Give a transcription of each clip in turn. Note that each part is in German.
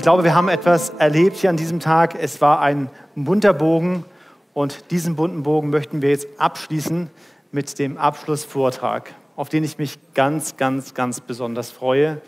Ich glaube, wir haben etwas erlebt hier an diesem Tag. Es war ein bunter Bogen und diesen bunten Bogen möchten wir jetzt abschließen mit dem Abschlussvortrag, auf den ich mich ganz, ganz, ganz besonders freue.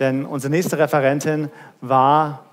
Denn unsere nächste Referentin war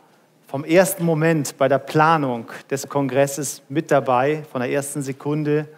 vom ersten Moment bei der Planung des Kongresses mit dabei, von der ersten Sekunde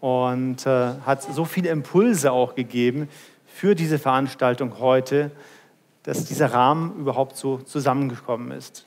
und äh, hat so viele Impulse auch gegeben für diese Veranstaltung heute, dass dieser Rahmen überhaupt so zusammengekommen ist.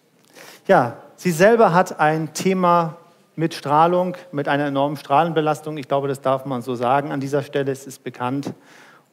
Ja, sie selber hat ein Thema mit Strahlung, mit einer enormen Strahlenbelastung. Ich glaube, das darf man so sagen an dieser Stelle. Es ist bekannt.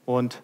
Und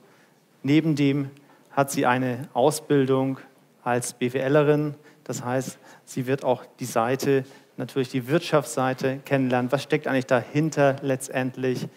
neben dem hat sie eine Ausbildung als BWLerin. Das heißt, sie wird auch die Seite, natürlich die Wirtschaftsseite kennenlernen. Was steckt eigentlich dahinter letztendlich?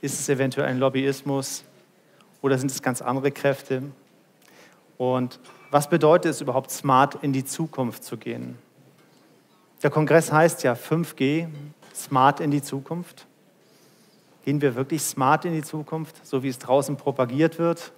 Ist es eventuell ein Lobbyismus oder sind es ganz andere Kräfte? Und was bedeutet es überhaupt, smart in die Zukunft zu gehen? Der Kongress heißt ja 5G, smart in die Zukunft. Gehen wir wirklich smart in die Zukunft, so wie es draußen propagiert wird?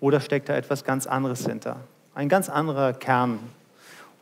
Oder steckt da etwas ganz anderes hinter? Ein ganz anderer Kern.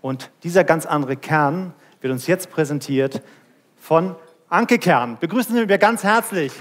Und dieser ganz andere Kern wird uns jetzt präsentiert von Anke Kern. Begrüßen wir ganz herzlich.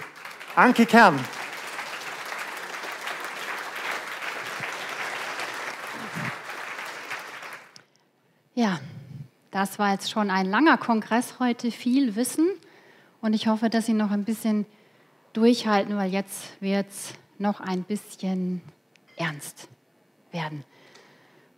Anke Kern. Ja, das war jetzt schon ein langer Kongress heute, viel Wissen. Und ich hoffe, dass Sie noch ein bisschen durchhalten, weil jetzt wird es noch ein bisschen ernst werden.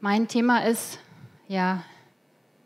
Mein Thema ist ja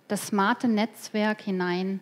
das smarte Netzwerk hinein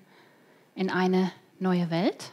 in eine neue Welt.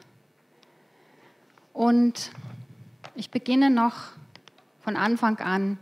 Und ich beginne noch von Anfang an,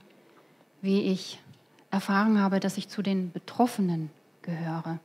wie ich erfahren habe, dass ich zu den Betroffenen gehöre.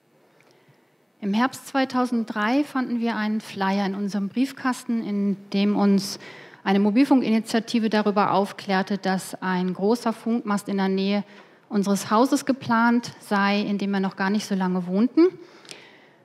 Im Herbst 2003 fanden wir einen Flyer in unserem Briefkasten, in dem uns eine Mobilfunkinitiative darüber aufklärte, dass ein großer Funkmast in der Nähe unseres Hauses geplant sei, in dem wir noch gar nicht so lange wohnten.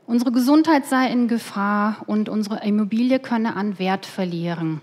Unsere Gesundheit sei in Gefahr und unsere Immobilie könne an Wert verlieren.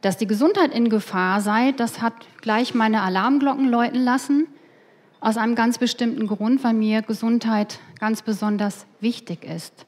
Dass die Gesundheit in Gefahr sei, das hat gleich meine Alarmglocken läuten lassen. Aus einem ganz bestimmten Grund, weil mir Gesundheit ganz besonders wichtig ist.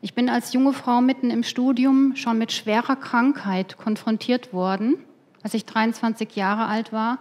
Ich bin als junge Frau mitten im Studium schon mit schwerer Krankheit konfrontiert worden, als ich 23 Jahre alt war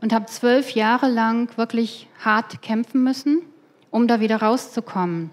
und habe zwölf Jahre lang wirklich hart kämpfen müssen, um da wieder rauszukommen.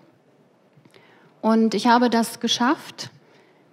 Und ich habe das geschafft,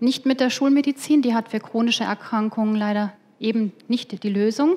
nicht mit der Schulmedizin, die hat für chronische Erkrankungen leider eben nicht die Lösung,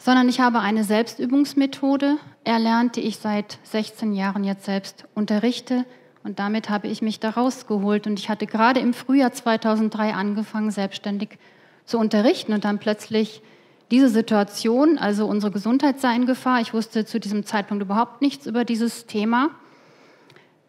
sondern ich habe eine Selbstübungsmethode erlernt, die ich seit 16 Jahren jetzt selbst unterrichte. Und damit habe ich mich da rausgeholt. Und ich hatte gerade im Frühjahr 2003 angefangen, selbstständig zu unterrichten und dann plötzlich diese Situation, also unsere Gesundheit sei in Gefahr. Ich wusste zu diesem Zeitpunkt überhaupt nichts über dieses Thema.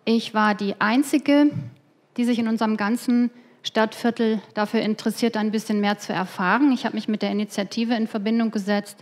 Ich war die Einzige, die sich in unserem ganzen Stadtviertel dafür interessiert, ein bisschen mehr zu erfahren. Ich habe mich mit der Initiative in Verbindung gesetzt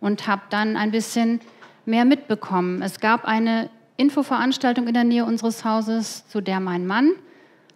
und habe dann ein bisschen mehr mitbekommen. Es gab eine Infoveranstaltung in der Nähe unseres Hauses, zu der mein Mann,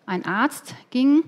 ein Arzt, ging.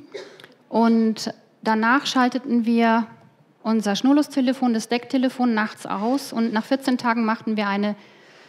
Und danach schalteten wir unser Schnurlustelefon, das Decktelefon nachts aus. Und nach 14 Tagen machten wir eine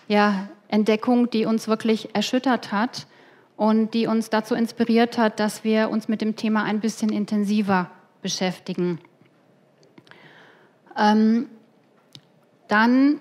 ja, Entdeckung, die uns wirklich erschüttert hat und die uns dazu inspiriert hat, dass wir uns mit dem Thema ein bisschen intensiver beschäftigen. Ähm, dann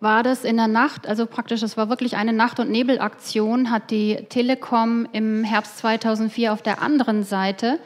war das in der Nacht, also praktisch, es war wirklich eine Nacht- und Nebelaktion, hat die Telekom im Herbst 2004 auf der anderen Seite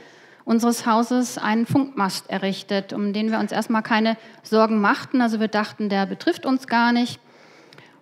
unseres Hauses einen Funkmast errichtet, um den wir uns erstmal keine Sorgen machten. Also wir dachten, der betrifft uns gar nicht.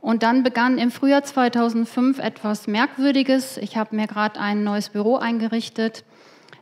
Und dann begann im Frühjahr 2005 etwas Merkwürdiges. Ich habe mir gerade ein neues Büro eingerichtet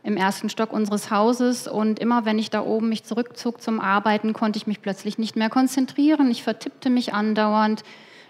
im ersten Stock unseres Hauses und immer wenn ich da oben mich zurückzog zum Arbeiten, konnte ich mich plötzlich nicht mehr konzentrieren. Ich vertippte mich andauernd.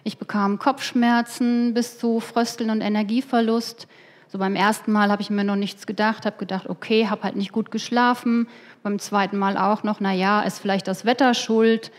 Ich bekam Kopfschmerzen bis zu Frösteln und Energieverlust. So beim ersten Mal habe ich mir noch nichts gedacht, habe gedacht, okay, habe halt nicht gut geschlafen. Beim zweiten Mal auch noch, na ja, ist vielleicht das Wetter schuld.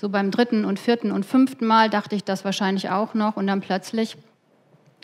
So beim dritten und vierten und fünften Mal dachte ich das wahrscheinlich auch noch und dann plötzlich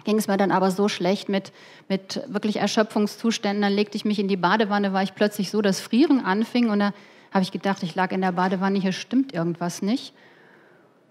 ging es mir dann aber so schlecht mit, mit wirklich Erschöpfungszuständen. Dann legte ich mich in die Badewanne, war ich plötzlich so, dass Frieren anfing und da habe ich gedacht, ich lag in der Badewanne, hier stimmt irgendwas nicht.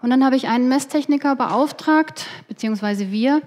Und dann habe ich einen Messtechniker beauftragt, beziehungsweise wir,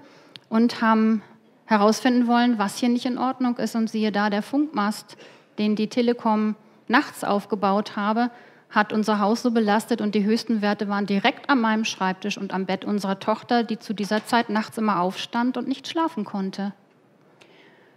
und haben herausfinden wollen, was hier nicht in Ordnung ist. Und siehe da, der Funkmast, den die Telekom nachts aufgebaut habe, hat unser Haus so belastet und die höchsten Werte waren direkt an meinem Schreibtisch und am Bett unserer Tochter, die zu dieser Zeit nachts immer aufstand und nicht schlafen konnte.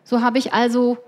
So habe ich also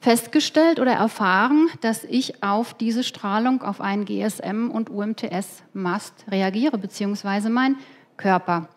festgestellt oder erfahren, dass ich auf diese Strahlung, auf einen GSM- und UMTS-Mast reagiere, beziehungsweise mein Körper.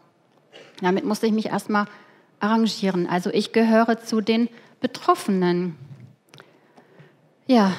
Damit musste ich mich erstmal arrangieren. Also ich gehöre zu den Betroffenen. Ja,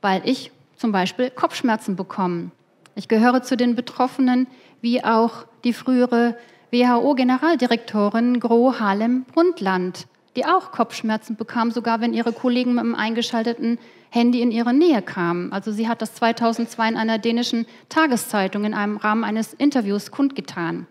weil ich zum Beispiel Kopfschmerzen bekomme. Ich gehöre zu den Betroffenen, wie auch die frühere WHO-Generaldirektorin Gro Harlem Brundtland, die auch Kopfschmerzen bekam, sogar wenn ihre Kollegen mit einem eingeschalteten Handy in ihre Nähe kamen. Also sie hat das 2002 in einer dänischen Tageszeitung in einem Rahmen eines Interviews kundgetan.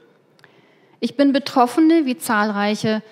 Ich bin Betroffene wie zahlreiche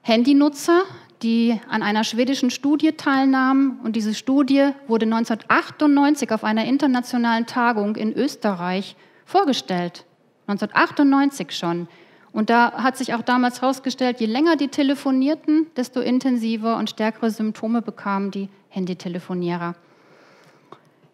Handynutzer, die an einer schwedischen Studie teilnahmen. Und diese Studie wurde 1998 auf einer internationalen Tagung in Österreich vorgestellt. 1998 schon. Und da hat sich auch damals herausgestellt, je länger die telefonierten, desto intensiver und stärkere Symptome bekamen die Handytelefonierer.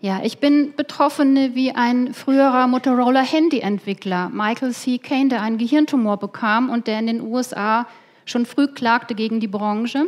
Ja, ich bin Betroffene wie ein früherer Motorola-Handy-Entwickler, Michael C. Kane, der einen Gehirntumor bekam und der in den USA schon früh klagte gegen die Branche.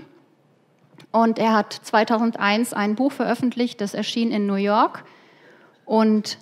Und er hat 2001 ein Buch veröffentlicht, das erschien in New York. Und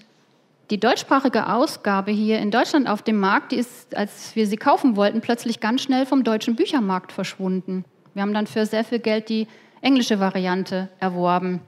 die deutschsprachige Ausgabe hier in Deutschland auf dem Markt, die ist, als wir sie kaufen wollten, plötzlich ganz schnell vom deutschen Büchermarkt verschwunden. Wir haben dann für sehr viel Geld die englische Variante erworben.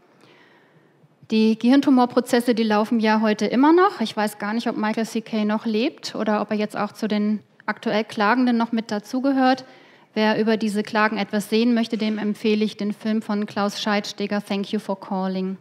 Die Gehirntumorprozesse, die laufen ja heute immer noch. Ich weiß gar nicht, ob Michael C.K. noch lebt oder ob er jetzt auch zu den aktuell Klagenden noch mit dazugehört. Wer über diese Klagen etwas sehen möchte, dem empfehle ich den Film von Klaus Scheidsteger, Thank You for Calling.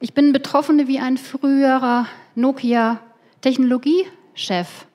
Ich bin Betroffene wie ein früherer Nokia-Technologiechef,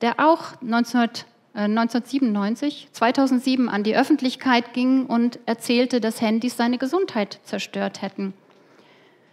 der auch 19, äh, 1997, 2007 an die Öffentlichkeit ging und erzählte, dass Handys seine Gesundheit zerstört hätten.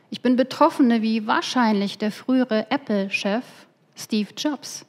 Ich bin Betroffene wie wahrscheinlich der frühere Apple-Chef Steve Jobs,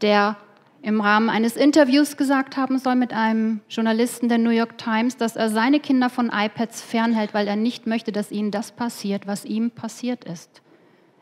der im Rahmen eines Interviews gesagt haben soll mit einem Journalisten der New York Times, dass er seine Kinder von iPads fernhält, weil er nicht möchte, dass ihnen das passiert, was ihm passiert ist.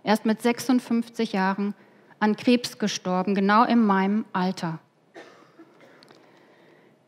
Er ist mit 56 Jahren an Krebs gestorben, genau in meinem Alter.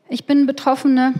Ich bin Betroffene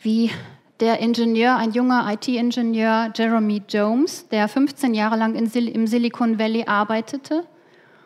wie der Ingenieur, ein junger IT-Ingenieur Jeremy Jones, der 15 Jahre lang im Silicon Valley arbeitete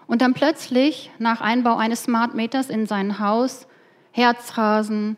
und dann plötzlich nach Einbau eines Smart Meters in sein Haus Herzrasen,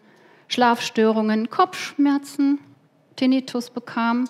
Schlafstörungen, Kopfschmerzen, Tinnitus bekam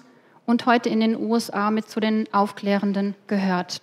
und heute in den USA mit zu den Aufklärenden gehört.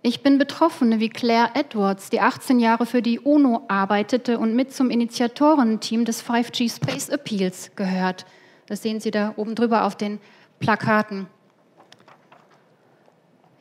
Ich bin Betroffene wie Claire Edwards, die 18 Jahre für die UNO arbeitete und mit zum Initiatorenteam des 5G Space Appeals gehört. Das sehen Sie da oben drüber auf den Plakaten.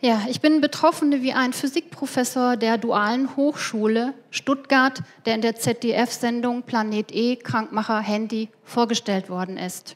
Ja, ich bin Betroffene wie ein Physikprofessor der Dualen Hochschule Stuttgart, der in der ZDF-Sendung Planet E Krankmacher Handy vorgestellt worden ist.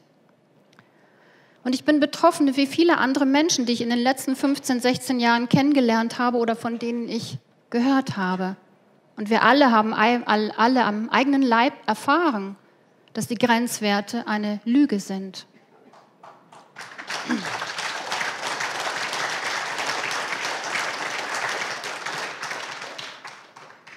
Und ich bin Betroffene wie viele andere Menschen, die ich in den letzten 15, 16 Jahren kennengelernt habe oder von denen ich gehört habe. Und wir alle haben alle am eigenen Leib erfahren, dass die Grenzwerte eine Lüge sind.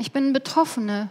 Ich bin Betroffene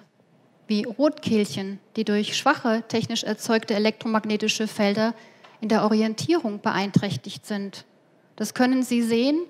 wie Rotkehlchen, die durch schwache technisch erzeugte elektromagnetische Felder in der Orientierung beeinträchtigt sind. Das können Sie sehen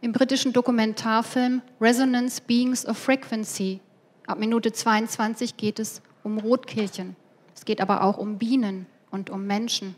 im britischen Dokumentarfilm Resonance Beings of Frequency. Ab Minute 22 geht es um Rotkehlchen. Es geht aber auch um Bienen und um Menschen.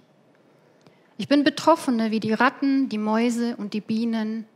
Ich bin Betroffene wie die Ratten, die Mäuse und die Bienen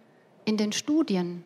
in den Studien,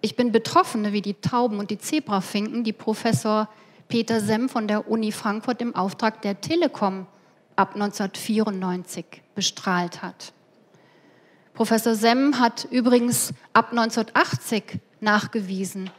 ich bin Betroffene wie die Tauben und die Zebrafinken, die Professor Peter Semm von der Uni Frankfurt im Auftrag der Telekom ab 1994 bestrahlt hat. Professor Semm hat übrigens ab 1980 nachgewiesen,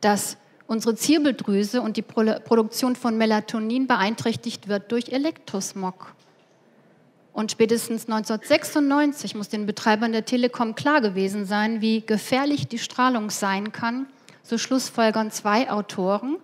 dass unsere Zirbeldrüse und die Produktion von Melatonin beeinträchtigt wird durch Elektrosmog. Und spätestens 1996 muss den Betreibern der Telekom klar gewesen sein, wie gefährlich die Strahlung sein kann. So schlussfolgern zwei Autoren,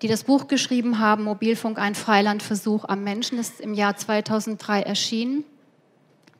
die das Buch geschrieben haben, Mobilfunk, ein Freilandversuch am Menschen, ist im Jahr 2003 erschienen.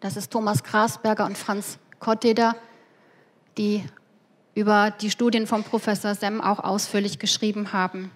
Das ist Thomas Grasberger und Franz Kotteder, die über die Studien von Professor Semm auch ausführlich geschrieben haben.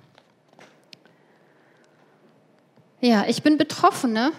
Ja, ich bin Betroffene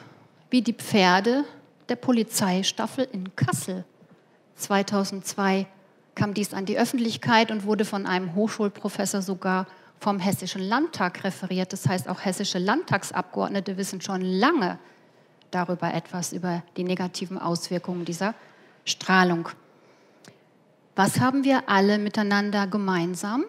wie die Pferde der Polizeistaffel in Kassel. 2002 kam dies an die Öffentlichkeit und wurde von einem Hochschulprofessor sogar vom Hessischen Landtag referiert. Das heißt, auch hessische Landtagsabgeordnete wissen schon lange darüber etwas, über die negativen Auswirkungen dieser Strahlung. Was haben wir alle miteinander gemeinsam?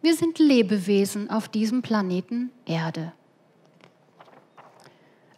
Wir sind Lebewesen auf diesem Planeten Erde.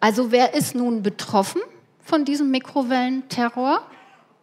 Also wer ist nun betroffen von diesem Mikrowellenterror?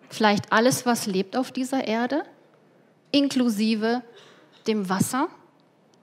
Vielleicht alles, was lebt auf dieser Erde, inklusive dem Wasser,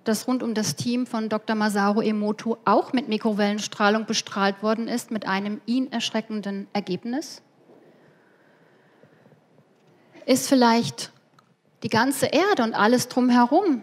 das rund um das Team von Dr. Masaru Emoto auch mit Mikrowellenstrahlung bestrahlt worden ist, mit einem ihn erschreckenden Ergebnis? Ist vielleicht die ganze Erde und alles drumherum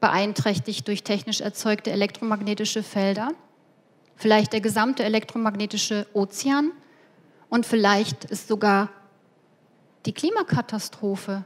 beeinträchtigt durch technisch erzeugte elektromagnetische Felder? Vielleicht der gesamte elektromagnetische Ozean? Und vielleicht ist sogar die Klimakatastrophe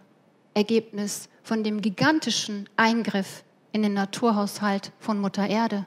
Ergebnis von dem gigantischen Eingriff in den Naturhaushalt von Mutter Erde.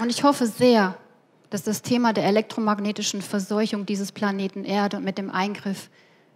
Und ich hoffe sehr, dass das Thema der elektromagnetischen Verseuchung dieses Planeten Erde mit dem Eingriff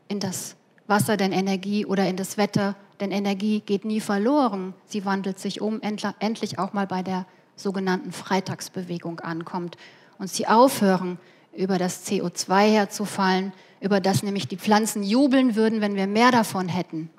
in das Wasser denn Energie oder in das Wetter, denn Energie geht nie verloren. Sie wandelt sich um, endlich auch mal bei der sogenannten Freitagsbewegung ankommt und sie aufhören, über das CO2 herzufallen, über das nämlich die Pflanzen jubeln würden, wenn wir mehr davon hätten.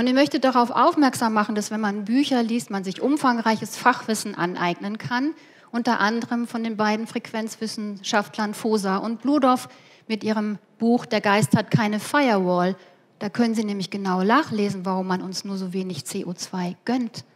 Und ich möchte darauf aufmerksam machen, dass wenn man Bücher liest, man sich umfangreiches Fachwissen aneignen kann, unter anderem von den beiden Frequenzwissenschaftlern Fosa und Bludorf mit ihrem Buch Der Geist hat keine Firewall, da können Sie nämlich genau nachlesen, warum man uns nur so wenig CO2 gönnt.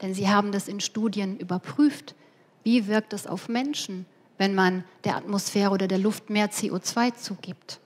Denn Sie haben das in Studien überprüft. Wie wirkt es auf Menschen, wenn man der Atmosphäre oder der Luft mehr CO2 zugibt?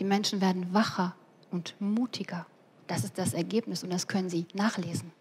Die Menschen werden wacher und mutiger. Das ist das Ergebnis und das können Sie nachlesen.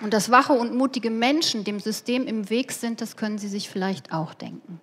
Und dass wache und mutige Menschen dem System im Weg sind, das können Sie sich vielleicht auch denken.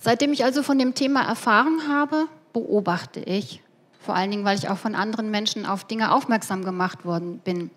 Seitdem ich also von dem Thema erfahren habe, beobachte ich, vor allen Dingen, weil ich auch von anderen Menschen auf Dinge aufmerksam gemacht worden bin.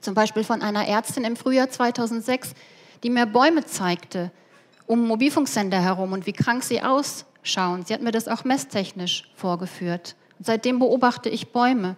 Zum Beispiel von einer Ärztin im Frühjahr 2006, die mir Bäume zeigte, um Mobilfunksender herum und wie krank sie ausschauen. Sie hat mir das auch messtechnisch vorgeführt. Und seitdem beobachte ich Bäume.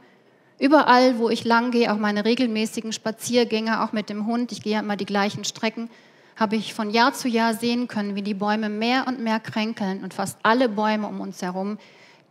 Überall, wo ich lang gehe, auch meine regelmäßigen Spaziergänge, auch mit dem Hund, ich gehe ja immer die gleichen Strecken, habe ich von Jahr zu Jahr sehen können, wie die Bäume mehr und mehr kränkeln und fast alle Bäume um uns herum,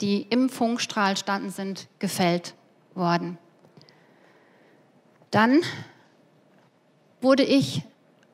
die im Funkstrahl standen, sind gefällt worden. Dann wurde ich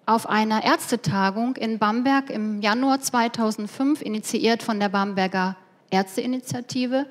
auf einer Ärztetagung in Bamberg im Januar 2005, initiiert von der Bamberger Ärzteinitiative,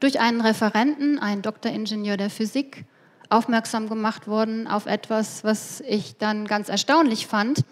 durch einen Referenten, einen Doktoringenieur der Physik, aufmerksam gemacht worden auf etwas, was ich dann ganz erstaunlich fand.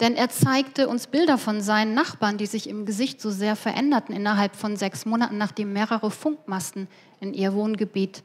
Denn er zeigte uns Bilder von seinen Nachbarn, die sich im Gesicht so sehr veränderten innerhalb von sechs Monaten, nachdem mehrere Funkmasten in ihr Wohngebiet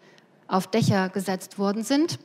auf Dächer gesetzt worden sind.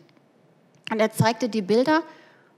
Und er zeigte die Bilder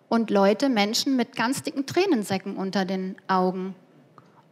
und Leute, Menschen mit ganz dicken Tränensäcken unter den Augen.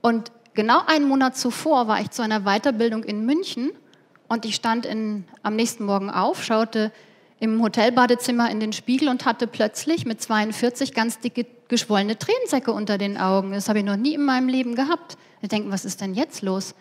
Und genau einen Monat zuvor war ich zu einer Weiterbildung in München und ich stand in, am nächsten Morgen auf, schaute im Hotelbadezimmer in den Spiegel und hatte plötzlich mit 42 ganz dicke geschwollene Tränensäcke unter den Augen. Das habe ich noch nie in meinem Leben gehabt. Ich denke, was ist denn jetzt los?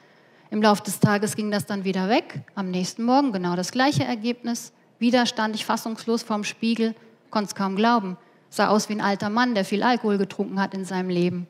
Im Laufe des Tages ging das dann wieder weg. Am nächsten Morgen genau das gleiche Ergebnis. Wieder stand ich fassungslos vorm Spiegel, konnte es kaum glauben. Sah aus wie ein alter Mann, der viel Alkohol getrunken hat in seinem Leben.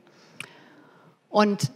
Und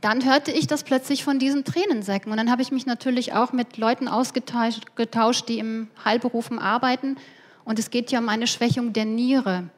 dann hörte ich das plötzlich von diesen Tränensäcken. Und dann habe ich mich natürlich auch mit Leuten ausgetauscht, die im Heilberufen arbeiten. Und es geht ja um eine Schwächung der Niere.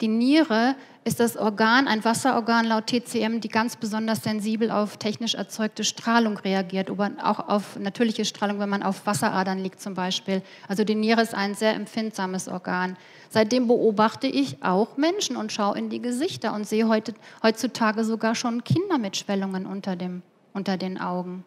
Die Niere ist das Organ, ein Wasserorgan laut TCM, die ganz besonders sensibel auf technisch erzeugte Strahlung reagiert, aber auch auf natürliche Strahlung, wenn man auf Wasseradern liegt zum Beispiel. Also die Niere ist ein sehr empfindsames Organ. Seitdem beobachte ich auch Menschen und schaue in die Gesichter und sehe heute, heutzutage sogar schon Kinder mit Schwellungen unter, dem, unter den Augen.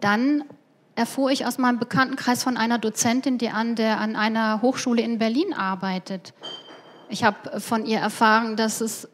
Dann erfuhr ich aus meinem Bekanntenkreis von einer Dozentin, die an, der, an einer Hochschule in Berlin arbeitet. Ich habe von ihr erfahren, dass, es,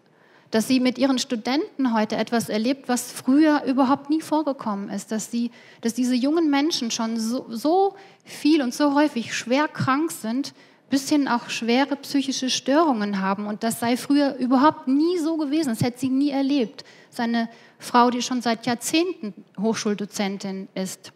dass sie mit ihren Studenten heute etwas erlebt, was früher überhaupt nie vorgekommen ist. Dass, sie, dass diese jungen Menschen schon so, so viel und so häufig schwer krank sind, bis hin auch schwere psychische Störungen haben. Und das sei früher überhaupt nie so gewesen. Das hätte sie nie erlebt. Seine Frau, die schon seit Jahrzehnten Hochschuldozentin ist.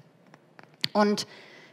Und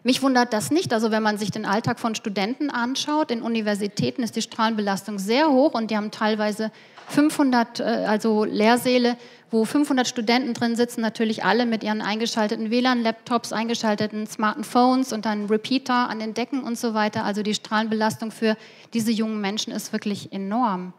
mich wundert das nicht. Also wenn man sich den Alltag von Studenten anschaut, in Universitäten ist die Strahlenbelastung sehr hoch und die haben teilweise 500, äh, also Lehrsäle, wo 500 Studenten drin sitzen, natürlich alle mit ihren eingeschalteten WLAN-Laptops, eingeschalteten Smartphones und dann Repeater an den Decken und so weiter. Also die Strahlenbelastung für diese jungen Menschen ist wirklich enorm.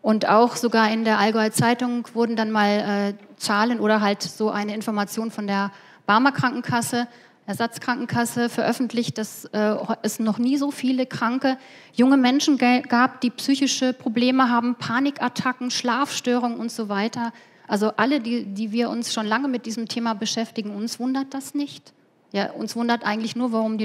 Und auch sogar in der Allgäuer Zeitung wurden dann mal äh, Zahlen oder halt so eine Information von der Barmer Krankenkasse Ersatzkrankenkasse veröffentlicht, dass äh, es noch nie so viele kranke junge Menschen gab, die psychische Probleme haben, Panikattacken, Schlafstörungen und so weiter. Also alle, die, die wir uns schon lange mit diesem Thema beschäftigen, uns wundert das nicht. Ja, uns wundert eigentlich nur, warum die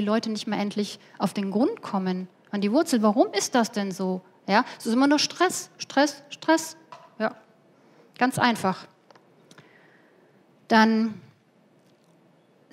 Leute nicht mehr endlich auf den Grund kommen, an die Wurzel. Warum ist das denn so? Ja, es ist immer nur Stress, Stress, Stress. Ja, ganz einfach. Dann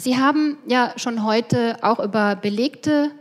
Sie haben ja schon heute auch über belegte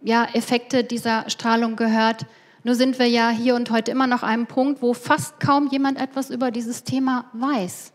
ja, Effekte dieser Strahlung gehört. Nur sind wir ja hier und heute immer noch an einem Punkt, wo fast kaum jemand etwas über dieses Thema weiß.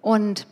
Und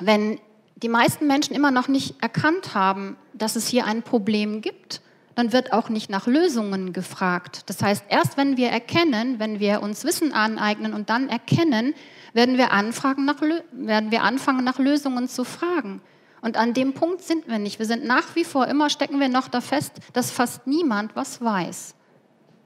wenn die meisten Menschen immer noch nicht erkannt haben, dass es hier ein Problem gibt, dann wird auch nicht nach Lösungen gefragt. Das heißt, erst wenn wir erkennen, wenn wir uns Wissen aneignen und dann erkennen, werden wir, anfragen nach, werden wir anfangen, nach Lösungen zu fragen. Und an dem Punkt sind wir nicht. Wir sind nach wie vor, immer stecken wir noch da fest, dass fast niemand was weiß.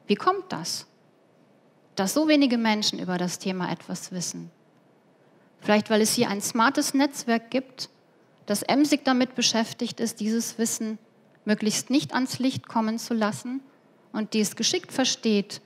Wie kommt das? Dass so wenige Menschen über das Thema etwas wissen. Vielleicht, weil es hier ein smartes Netzwerk gibt, das emsig damit beschäftigt ist, dieses Wissen möglichst nicht ans Licht kommen zu lassen und die es geschickt versteht,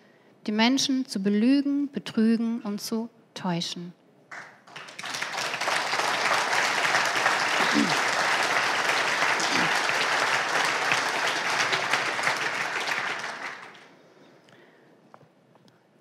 die Menschen zu belügen, betrügen und zu täuschen.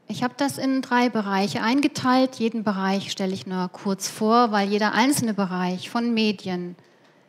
Ich habe das in drei Bereiche eingeteilt. Jeden Bereich stelle ich nur kurz vor, weil jeder einzelne Bereich von Medien,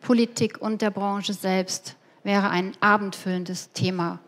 Politik und der Branche selbst wäre ein abendfüllendes Thema,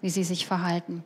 wie sie sich verhalten.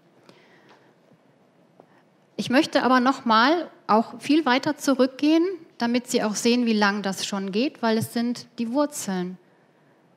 Ich möchte aber nochmal auch viel weiter zurückgehen, damit Sie auch sehen, wie lang das schon geht, weil es sind die Wurzeln,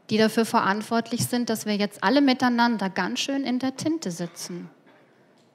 die dafür verantwortlich sind, dass wir jetzt alle miteinander ganz schön in der Tinte sitzen.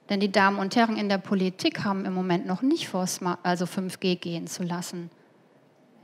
Denn die Damen und Herren in der Politik haben im Moment noch nicht vor, also 5G gehen zu lassen.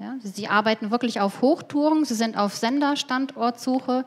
Ja, sie arbeiten wirklich auf Hochtouren, sie sind auf Senderstandortsuche.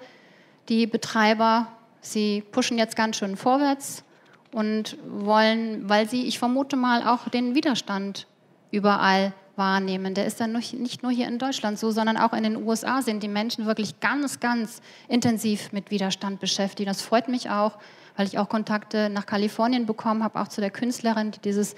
Die Betreiber, sie pushen jetzt ganz schön vorwärts und wollen, weil sie, ich vermute mal, auch den Widerstand überall wahrnehmen. Der ist dann nicht nur hier in Deutschland so, sondern auch in den USA sind die Menschen wirklich ganz, ganz intensiv mit Widerstand beschäftigt. Das freut mich auch, weil ich auch Kontakte nach Kalifornien bekommen habe, auch zu der Künstlerin, die dieses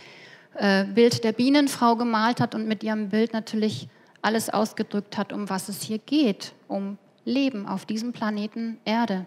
äh, Bild der Bienenfrau gemalt hat und mit ihrem Bild natürlich alles ausgedrückt hat, um was es hier geht, um Leben auf diesem Planeten Erde.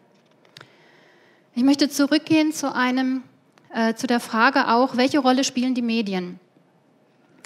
Ich möchte zurückgehen zu einem äh, zu der Frage auch, welche Rolle spielen die Medien?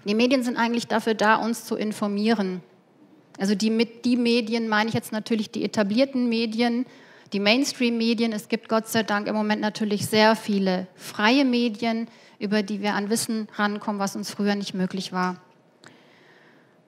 Die Medien sind eigentlich dafür da, uns zu informieren. Also die, mit die Medien meine ich jetzt natürlich die etablierten Medien, die Mainstream-Medien. Es gibt Gott sei Dank im Moment natürlich sehr viele freie Medien, über die wir an Wissen rankommen, was uns früher nicht möglich war.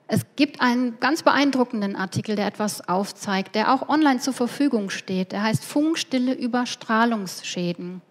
Es gibt einen ganz beeindruckenden Artikel, der etwas aufzeigt, der auch online zur Verfügung steht. Der heißt Funkstille Überstrahlungsschäden.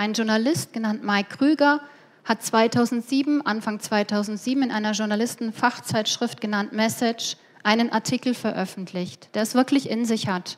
Ein Journalist, genannt Mike Krüger, hat 2007, Anfang 2007 in einer Journalistenfachzeitschrift genannt Message einen Artikel veröffentlicht, der es wirklich in sich hat.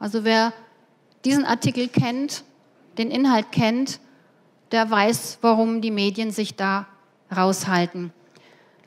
Also wer diesen Artikel kennt, den Inhalt kennt, der weiß, warum die Medien sich da raushalten.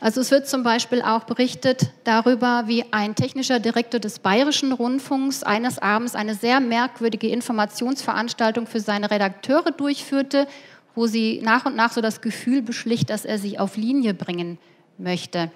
Also es wird zum Beispiel auch berichtet darüber, wie ein technischer Direktor des Bayerischen Rundfunks eines Abends eine sehr merkwürdige Informationsveranstaltung für seine Redakteure durchführte, wo sie nach und nach so das Gefühl beschlicht, dass er sie auf Linie bringen möchte.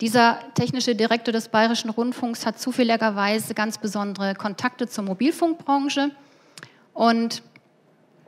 Dieser technische Direktor des Bayerischen Rundfunks hat zufälligerweise ganz besondere Kontakte zur Mobilfunkbranche und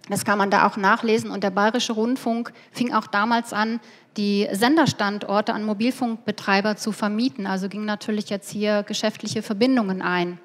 das kann man da auch nachlesen. Und der Bayerische Rundfunk fing auch damals an, die Senderstandorte an Mobilfunkbetreiber zu vermieten. Also ging natürlich jetzt hier geschäftliche Verbindungen ein.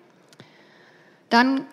Dann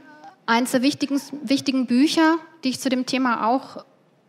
eines der wichtigen, wichtigen Bücher, die ich zu dem Thema auch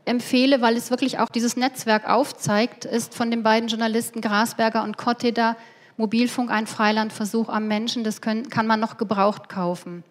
empfehle, weil es wirklich auch dieses Netzwerk aufzeigt, ist von den beiden Journalisten Grasberger und Kotteder Mobilfunk, ein Freilandversuch am Menschen. Das können, kann man noch gebraucht kaufen,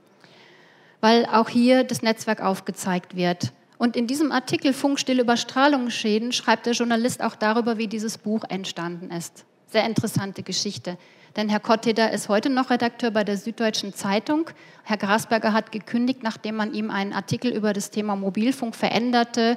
weil auch hier das Netzwerk aufgezeigt wird. Und in diesem Artikel Funkstille Überstrahlungsschäden schreibt der Journalist auch darüber, wie dieses Buch entstanden ist. Sehr interessante Geschichte. Denn Herr Kotteder ist heute noch Redakteur bei der Süddeutschen Zeitung. Herr Grasberger hat gekündigt, nachdem man ihm einen Artikel über das Thema Mobilfunk veränderte,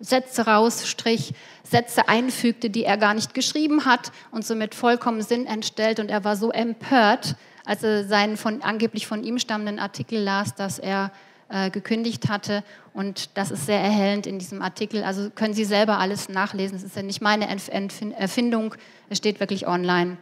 Sätze rausstrich, Sätze einfügte, die er gar nicht geschrieben hat und somit vollkommen Sinn entstellt. Und er war so empört, als er seinen von, angeblich von ihm stammenden Artikel las, dass er äh, gekündigt hatte. Und das ist sehr erhellend in diesem Artikel. Also können Sie selber alles nachlesen. Es ist ja nicht meine Erfindung, es steht wirklich online.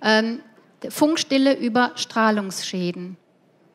Ähm, Funkstille über Strahlungsschäden.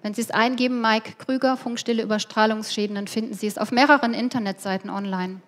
Wenn Sie es eingeben, Mike Krüger, Funkstille über Strahlungsschäden, dann finden Sie es auf mehreren Internetseiten online.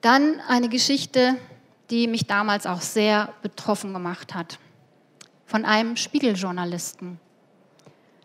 Dann eine Geschichte, die mich damals auch sehr betroffen gemacht hat, von einem Spiegeljournalisten.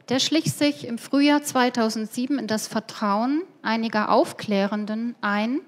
Der schlich sich im Frühjahr 2007 in das Vertrauen einiger Aufklärenden ein,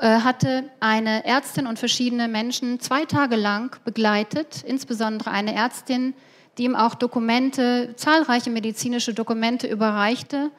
äh, hatte eine Ärztin und verschiedene Menschen zwei Tage lang begleitet, insbesondere eine Ärztin, die ihm auch Dokumente, zahlreiche medizinische Dokumente überreichte,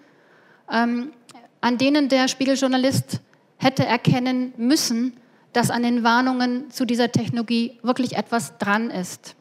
ähm, an denen der Spiegeljournalist hätte erkennen müssen, dass an den Warnungen zu dieser Technologie wirklich etwas dran ist.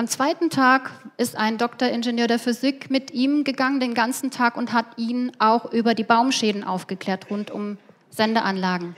Am zweiten Tag ist ein Doktoringenieur der Physik mit ihm gegangen den ganzen Tag und hat ihn auch über die Baumschäden aufgeklärt rund um Sendeanlagen.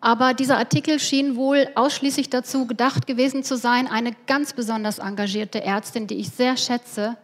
Aber dieser Artikel schien wohl ausschließlich dazu gedacht gewesen zu sein, eine ganz besonders engagierte Ärztin, die ich sehr schätze,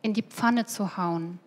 in die Pfanne zu hauen.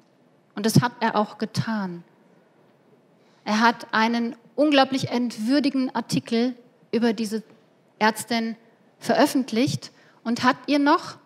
Und das hat er auch getan. Er hat einen unglaublich entwürdigen Artikel über diese Ärztin veröffentlicht und hat ihr noch,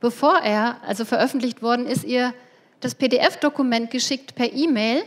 bevor er also veröffentlicht worden ist, ihr das PDF-Dokument geschickt per E-Mail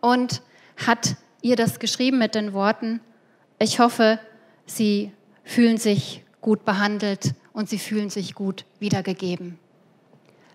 und hat ihr das geschrieben mit den Worten, ich hoffe, Sie fühlen sich gut behandelt und Sie fühlen sich gut wiedergegeben.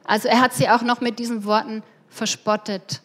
Also er hat sie auch noch mit diesen Worten verspottet.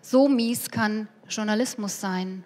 So mies kann Journalismus sein.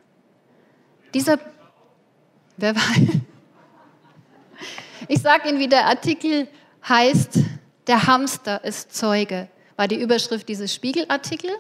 Dieser, wer weiß, ich sage Ihnen, wie der Artikel heißt, der Hamster ist Zeuge, war die Überschrift dieses Spiegelartikel.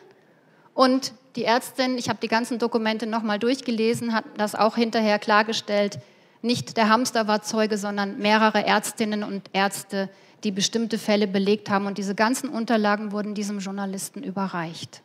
Und die Ärztin, ich habe die ganzen Dokumente nochmal durchgelesen, hat das auch hinterher klargestellt. Nicht der Hamster war Zeuge, sondern mehrere Ärztinnen und Ärzte, die bestimmte Fälle belegt haben. Und diese ganzen Unterlagen wurden diesem Journalisten überreicht.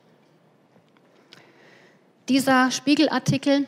Dieser Spiegelartikel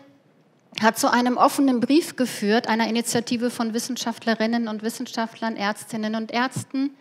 hat zu einem offenen Brief geführt, einer Initiative von Wissenschaftlerinnen und Wissenschaftlern, Ärztinnen und Ärzten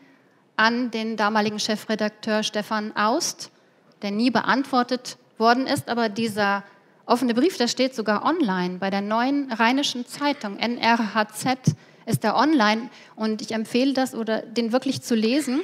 an den damaligen Chefredakteur Stefan Aust, der nie beantwortet worden ist, aber dieser offene Brief, der steht sogar online bei der neuen Rheinischen Zeitung, NRHZ ist der online. Und ich empfehle das oder den wirklich zu lesen,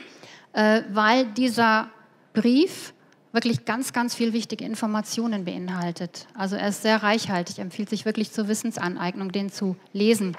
äh, weil dieser Brief wirklich ganz, ganz viel wichtige Informationen beinhaltet. Also er ist sehr reichhaltig, empfiehlt sich wirklich zur Wissensaneignung, den zu lesen.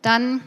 Dann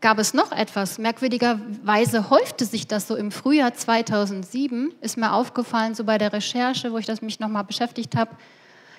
gab es noch etwas. Merkwürdigerweise häufte sich das so im Frühjahr 2007, ist mir aufgefallen, so bei der Recherche, wo ich das mich nochmal beschäftigt habe,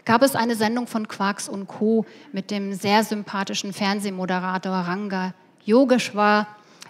gab es eine Sendung von Quarks und Co. mit dem sehr sympathischen Fernsehmoderator Ranga Yogeshwar,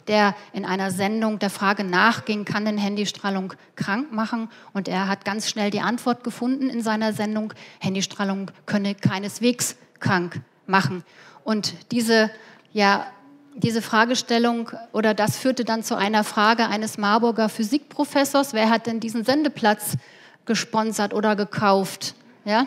der in einer Sendung der Frage nachging, kann denn Handystrahlung krank machen? Und er hat ganz schnell die Antwort gefunden in seiner Sendung, Handystrahlung könne keineswegs krank machen. Und diese, ja, diese Fragestellung oder das führte dann zu einer Frage eines Marburger Physikprofessors, wer hat denn diesen Sendeplatz gesponsert oder gekauft? Ja?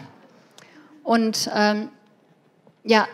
Und ähm, ja,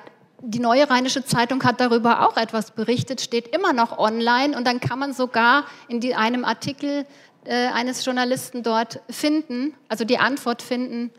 die Neue Rheinische Zeitung hat darüber auch etwas berichtet, steht immer noch online und dann kann man sogar in die, einem Artikel äh, eines Journalisten dort finden, also die Antwort finden,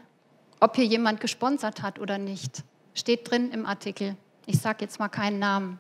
ob hier jemand gesponsert hat oder nicht. Steht drin im Artikel. Ich sage jetzt mal keinen Namen.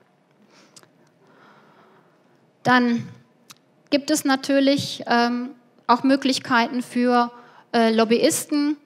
Dann gibt es natürlich ähm, auch Möglichkeiten für äh, Lobbyisten,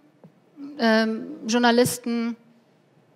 ähm, Journalisten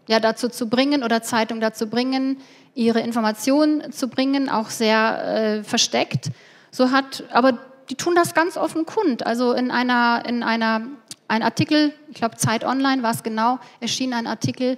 ja, dazu zu bringen oder Zeitungen dazu bringen, ihre Informationen zu bringen, auch sehr äh, versteckt. So hat, aber die tun das ganz offen kund. Also in einer, in einer, ein Artikel, ich glaube Zeit Online war es genau, erschien ein Artikel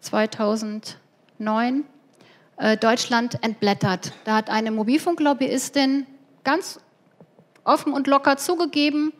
2009, äh, Deutschland entblättert. Da hat eine Mobilfunklobbyistin ganz offen und locker zugegeben,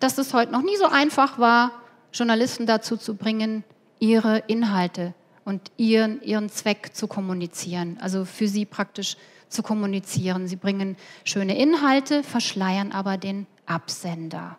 dass es heute noch nie so einfach war, Journalisten dazu zu bringen, ihre Inhalte und ihren, ihren Zweck zu kommunizieren, also für sie praktisch zu kommunizieren. Sie bringen schöne Inhalte, verschleiern aber den Absender.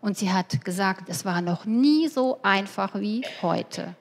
Und sie hat gesagt, es war noch nie so einfach wie heute.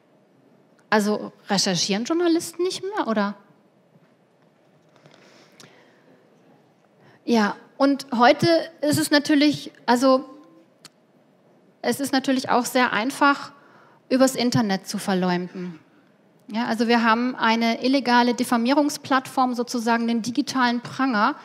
Also recherchieren Journalisten nicht mehr, oder? Ja, und heute ist es natürlich, also es ist natürlich auch sehr einfach, übers Internet zu verleumden. Ja, also wir haben eine illegale Diffamierungsplattform, sozusagen den digitalen Pranger,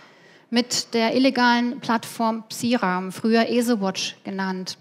mit der illegalen Plattform Psiram, früher EasyWatch genannt.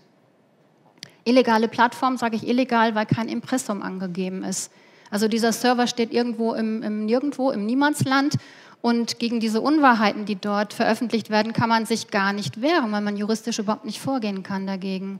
Illegale Plattform sage ich illegal, weil kein Impressum angegeben ist. Also dieser Server steht irgendwo im, im Nirgendwo, im Niemandsland und gegen diese Unwahrheiten, die dort veröffentlicht werden, kann man sich gar nicht wehren, weil man juristisch überhaupt nicht vorgehen kann dagegen.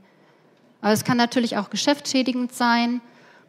Aber es kann natürlich auch geschäftsschädigend sein,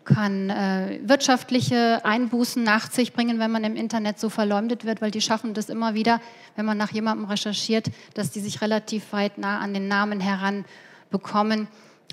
kann äh, wirtschaftliche Einbußen nach sich bringen, wenn man im Internet so verleumdet wird, weil die schaffen das immer wieder, wenn man nach jemandem recherchiert, dass die sich relativ weit nah an den Namen heranbekommen.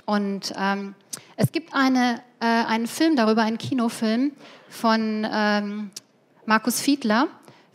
Und ähm, es gibt eine, äh, einen Film darüber, einen Kinofilm von ähm, Markus Fiedler.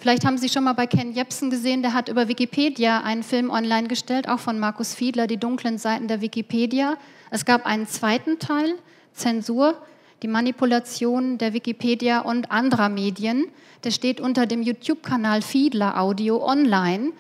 Vielleicht haben Sie schon mal bei Ken Jebsen gesehen, der hat über Wikipedia einen Film online gestellt, auch von Markus Fiedler, die dunklen Seiten der Wikipedia. Es gab einen zweiten Teil, Zensur, die Manipulation der Wikipedia und anderer Medien. Der steht unter dem YouTube-Kanal Fiedler Audio online.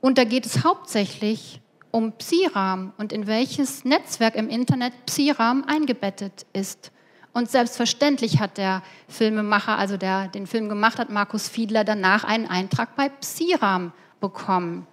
Und da geht es hauptsächlich um Psiram und in welches Netzwerk im Internet Psiram eingebettet ist. Und selbstverständlich hat der Filmemacher, also der den Film gemacht hat, Markus Fiedler, danach einen Eintrag bei Psiram bekommen.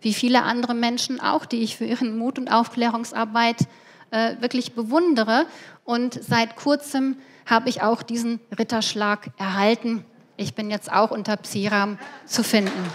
Wie viele andere Menschen auch, die ich für ihren Mut und Aufklärungsarbeit äh, wirklich bewundere. Und seit kurzem habe ich auch diesen Ritterschlag erhalten. Ich bin jetzt auch unter Psiram zu finden.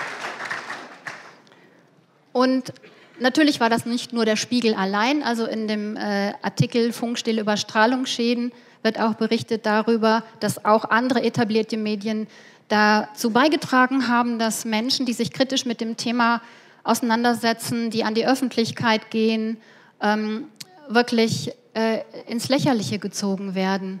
Und natürlich war das nicht nur der Spiegel allein. Also in dem äh, Artikel Funkstille Überstrahlungsschäden wird auch berichtet darüber, dass auch andere etablierte Medien dazu beigetragen haben, dass Menschen, die sich kritisch mit dem Thema auseinandersetzen, die an die Öffentlichkeit gehen, ähm, wirklich äh, ins Lächerliche gezogen werden.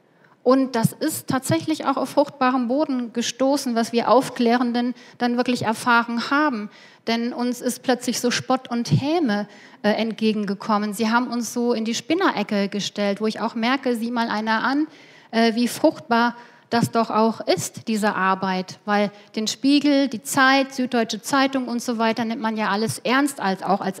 Und das ist tatsächlich auch auf fruchtbarem Boden gestoßen, was wir Aufklärenden dann wirklich erfahren haben. Denn uns ist plötzlich so Spott und Häme äh, entgegengekommen. Sie haben uns so in die Spinnerecke gestellt, wo ich auch merke, sieh mal einer an, äh, wie fruchtbar das doch auch ist, diese Arbeit. Weil den Spiegel, die Zeit, Süddeutsche Zeitung und so weiter nimmt man ja alles ernst, als, auch als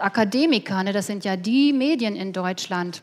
Akademiker. Ne? Das sind ja die Medien in Deutschland.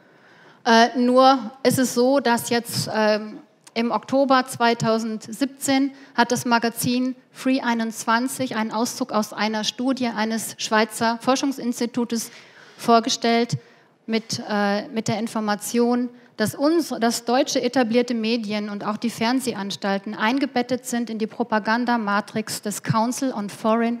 Äh, nur ist es so, dass jetzt ähm, im Oktober 2017 hat das Magazin Free 21 einen Auszug aus einer Studie eines Schweizer Forschungsinstitutes vorgestellt mit, äh, mit der Information, dass, uns, dass deutsche etablierte Medien und auch die Fernsehanstalten eingebettet sind in die Propagandamatrix des Council on Foreign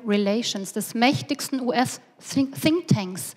Relations, des mächtigsten US-Thinktanks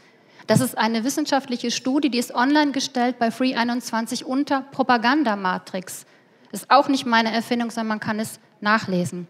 Das ist eine wissenschaftliche Studie, die ist online gestellt bei Free21 unter Propagandamatrix. Ist auch nicht meine Erfindung, sondern man kann es nachlesen.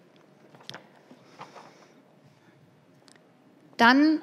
Dann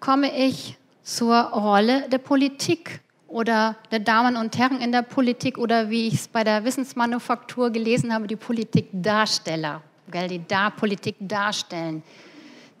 komme ich zur Rolle der Politik oder der Damen und Herren in der Politik oder wie ich es bei der Wissensmanufaktur gelesen habe, die Politikdarsteller, die da Politik darstellen.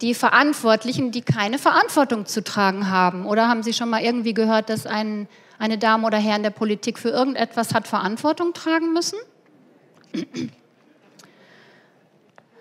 Die Verantwortlichen, die keine Verantwortung zu tragen haben. Oder haben Sie schon mal irgendwie gehört, dass ein, eine Dame oder Herr in der Politik für irgendetwas hat Verantwortung tragen müssen?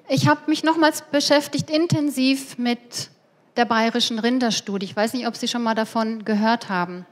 Ich habe mich nochmals beschäftigt intensiv mit der bayerischen Rinderstudie. Ich weiß nicht, ob Sie schon mal davon gehört haben.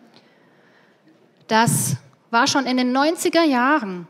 Das war schon in den 90er Jahren,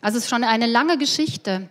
also es ist schon eine lange Geschichte.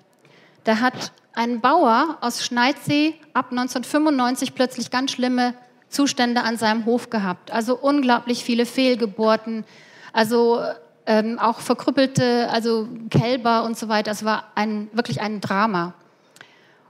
Da hat ein Bauer aus Schneidsee ab 1995 plötzlich ganz schlimme Zustände an seinem Hof gehabt. Also unglaublich viele Fehlgeburten, also ähm, auch verkrüppelte, also Kälber und so weiter. Es war ein, wirklich ein Drama.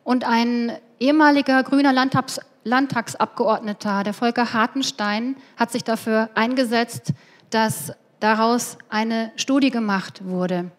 Und ein ehemaliger grüner Landtags Landtagsabgeordneter, der Volker Hartenstein, hat sich dafür eingesetzt, dass daraus eine Studie gemacht wurde.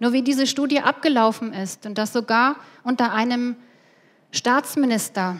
Nur wie diese Studie abgelaufen ist und dass sogar unter einem Staatsminister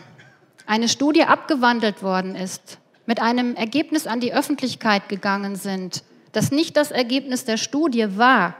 eine Studie abgewandelt worden ist, mit einem Ergebnis an die Öffentlichkeit gegangen sind, das nicht das Ergebnis der Studie war,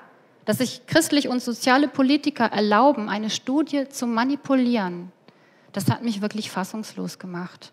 dass sich christlich und soziale Politiker erlauben, eine Studie zu manipulieren, das hat mich wirklich fassungslos gemacht.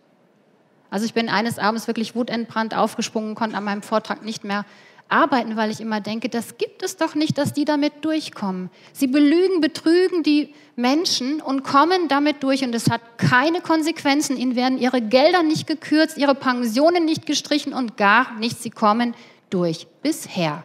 Also ich bin eines Abends wirklich wutentbrannt aufgesprungen, konnte an meinem Vortrag nicht mehr arbeiten, weil ich immer denke, das gibt es doch nicht, dass die damit durchkommen. Sie belügen, betrügen die Menschen und kommen damit durch und es hat keine Konsequenzen. Ihnen werden ihre Gelder nicht gekürzt, ihre Pensionen nicht gestrichen und gar nichts. Sie kommen durch. Bisher.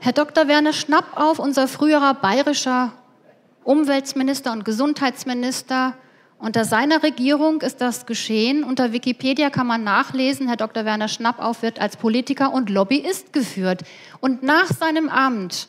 Herr Dr. Werner Schnappauf, unser früherer bayerischer Umweltminister und Gesundheitsminister, unter seiner Regierung ist das geschehen. Unter Wikipedia kann man nachlesen, Herr Dr. Werner Schnappauf wird als Politiker und Lobbyist geführt. Und nach seinem Amt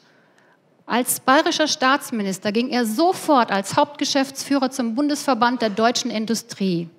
als bayerischer Staatsminister ging er sofort als Hauptgeschäftsführer zum Bundesverband der deutschen Industrie.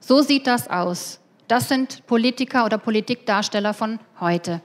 So sieht das aus. Das sind Politiker oder Politikdarsteller von heute.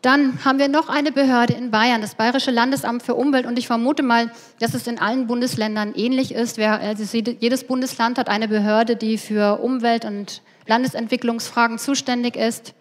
Dann haben wir noch eine Behörde in Bayern, das Bayerische Landesamt für Umwelt. Und ich vermute mal, dass es in allen Bundesländern ähnlich ist. Also jedes Bundesland hat eine Behörde, die für Umwelt- und Landesentwicklungsfragen zuständig ist.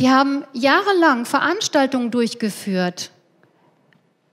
Die haben jahrelang Veranstaltungen durchgeführt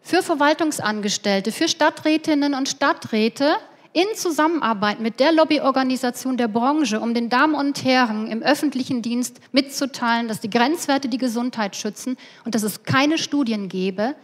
für Verwaltungsangestellte, für Stadträtinnen und Stadträte, in Zusammenarbeit mit der Lobbyorganisation der Branche, um den Damen und Herren im öffentlichen Dienst mitzuteilen, dass die Grenzwerte die Gesundheit schützen und dass es keine Studien gäbe,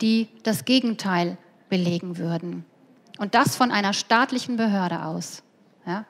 die das Gegenteil belegen würden. Und das von einer staatlichen Behörde aus. Ja?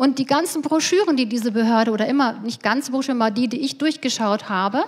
Und die ganzen Broschüren, die diese Behörde oder immer, nicht ganz Broschüren, aber die, die ich durchgeschaut habe,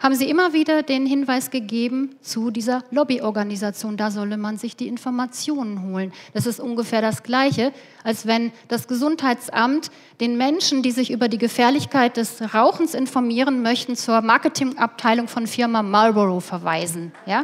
haben sie immer wieder den Hinweis gegeben zu dieser Lobbyorganisation. Da solle man sich die Informationen holen. Das ist ungefähr das Gleiche, als wenn das Gesundheitsamt den Menschen, die sich über die Gefährlichkeit des Rauchens informieren möchten, zur Marketingabteilung von Firma Marlboro verweisen. Ja?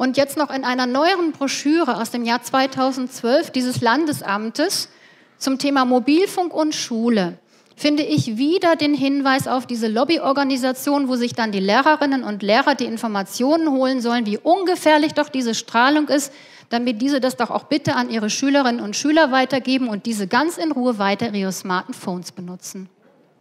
Und jetzt noch in einer neueren Broschüre aus dem Jahr 2012 dieses Landesamtes zum Thema Mobilfunk und Schule finde ich wieder den Hinweis auf diese Lobbyorganisation, wo sich dann die Lehrerinnen und Lehrer die Informationen holen sollen, wie ungefährlich doch diese Strahlung ist, damit diese das doch auch bitte an ihre Schülerinnen und Schüler weitergeben und diese ganz in Ruhe weiter ihre smarten Phones benutzen.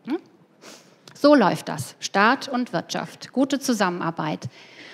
Hm? So läuft das. Staat und Wirtschaft. Gute Zusammenarbeit.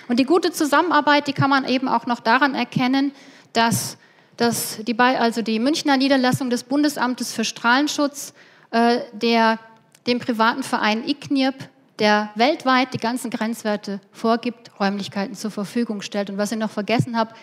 Und die gute Zusammenarbeit, die kann man eben auch noch daran erkennen, dass, dass die, also die Münchner Niederlassung des Bundesamtes für Strahlenschutz äh, der, dem privaten Verein ICNIRP, der weltweit die ganzen Grenzwerte vorgibt, Räumlichkeiten zur Verfügung stellt. Und was ich noch vergessen habe,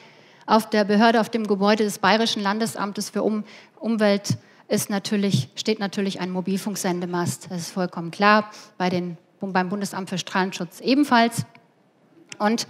auf der Behörde, auf dem Gebäude des Bayerischen Landesamtes für um Umwelt ist natürlich, steht natürlich ein Mobilfunksendemast. Das ist vollkommen klar, bei den, beim Bundesamt für Strahlenschutz ebenfalls. Und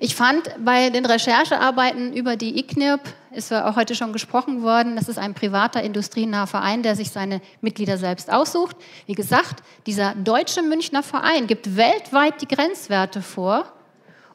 ich fand bei den Recherchearbeiten über die ICNIRP ist auch heute schon gesprochen worden. Das ist ein privater, industrienaher Verein, der sich seine Mitglieder selbst aussucht. Wie gesagt, dieser deutsche Münchner Verein gibt weltweit die Grenzwerte vor.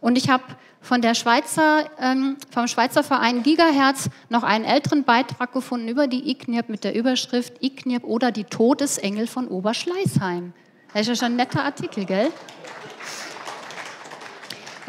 Und ich habe von der Schweizer, ähm, vom Schweizer Verein Gigahertz noch einen älteren Beitrag gefunden über die IKNIRP mit der Überschrift IKNIRP oder die Todesengel von Oberschleißheim. Das ist ja schon ein netter Artikel, gell?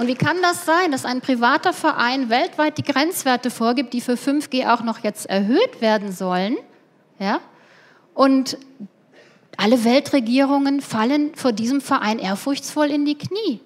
Und wie kann das sein, dass ein privater Verein weltweit die Grenzwerte vorgibt, die für 5G auch noch jetzt erhöht werden sollen? Ja? Und alle Weltregierungen fallen vor diesem Verein ehrfurchtsvoll in die Knie.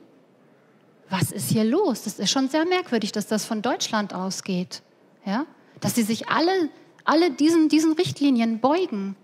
Was ist hier los? Das ist schon sehr merkwürdig, dass das von Deutschland ausgeht. Ja? Dass sie sich alle, alle diesen, diesen Richtlinien beugen.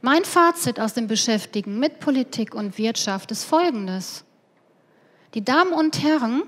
Mein Fazit aus dem Beschäftigen mit Politik und Wirtschaft ist folgendes. Die Damen und Herren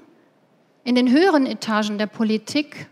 in den höheren Etagen der Politik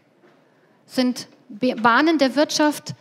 sind Bahnen der Wirtschaft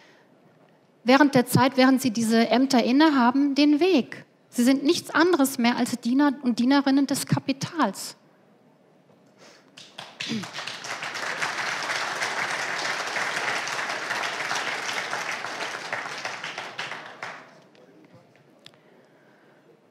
während der Zeit, während sie diese Ämter innehaben, den Weg. Sie sind nichts anderes mehr als Diener und Dienerinnen des Kapitals.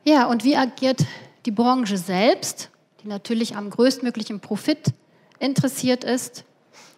Ja, und wie agiert die Branche selbst? Die natürlich am größtmöglichen Profit interessiert ist,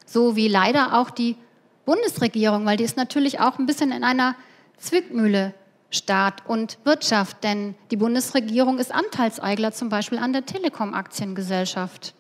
so wie leider auch die Bundesregierung, weil die ist natürlich auch ein bisschen in einer Zwickmühle Staat und Wirtschaft, denn die Bundesregierung ist Anteilseigler zum Beispiel an der Telekom-Aktiengesellschaft.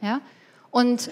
Ja? Und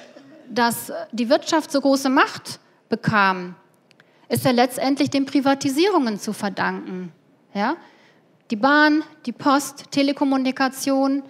dass die Wirtschaft so große Macht bekam, ist ja letztendlich den Privatisierungen zu verdanken. Ja? Die Bahn, die Post, Telekommunikation,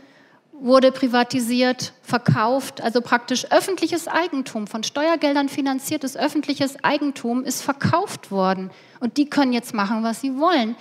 wurde privatisiert, verkauft, also praktisch öffentliches Eigentum, von Steuergeldern finanziertes öffentliches Eigentum ist verkauft worden. Und die können jetzt machen, was sie wollen.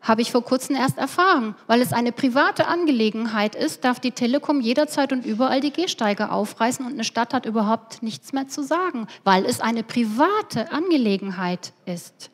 Habe ich vor kurzem erst erfahren. Weil es eine private Angelegenheit ist, darf die Telekom jederzeit und überall die Gehsteige aufreißen und eine Stadt hat überhaupt nichts mehr zu sagen, weil es eine private Angelegenheit ist.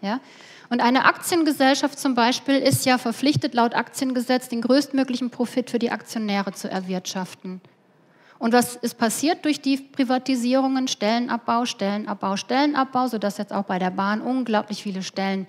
Ja? Und eine Aktiengesellschaft zum Beispiel ist ja verpflichtet, laut Aktiengesetz den größtmöglichen Profit für die Aktionäre zu erwirtschaften. Und was ist passiert durch die Privatisierungen? Stellenabbau, Stellenabbau, Stellenabbau, sodass jetzt auch bei der Bahn unglaublich viele Stellen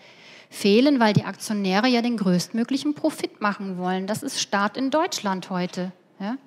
fehlen, weil die Aktionäre ja den größtmöglichen Profit machen wollen. Das ist Staat in Deutschland heute. Ja?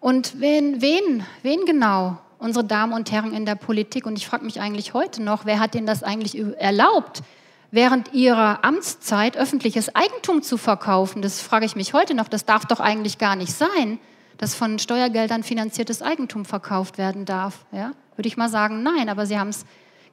Und wen, wen, wen genau unsere Damen und Herren in der Politik. Und ich frage mich eigentlich heute noch, wer hat denen das eigentlich erlaubt, während ihrer Amtszeit öffentliches Eigentum zu verkaufen? Das frage ich mich heute noch. Das darf doch eigentlich gar nicht sein, dass von Steuergeldern finanziertes Eigentum verkauft werden darf. Ja? Würde ich mal sagen, nein, aber sie haben es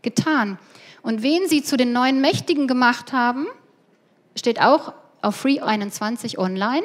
getan. Und wen sie zu den neuen Mächtigen gemacht haben, steht auch auf Free 21 online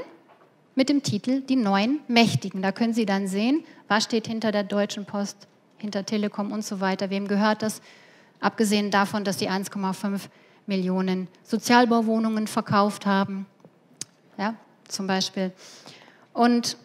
mit dem Titel Die neuen Mächtigen. Da können Sie dann sehen, was steht hinter der Deutschen Post, hinter Telekom und so weiter. Wem gehört das? Abgesehen davon, dass die 1,5 Millionen Sozialbauwohnungen verkauft haben, ja, zum Beispiel. Und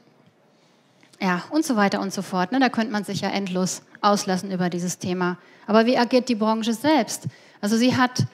ja, und so weiter und so fort. Ne? Da könnte man sich ja endlos auslassen über dieses Thema. Aber wie agiert die Branche selbst? Also sie hat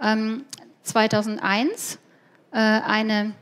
ähm, 2001 äh, eine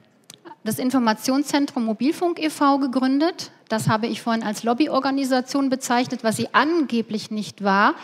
das Informationszentrum Mobilfunk e.V. gegründet. Das habe ich vorhin als Lobbyorganisation bezeichnet, was sie angeblich nicht war.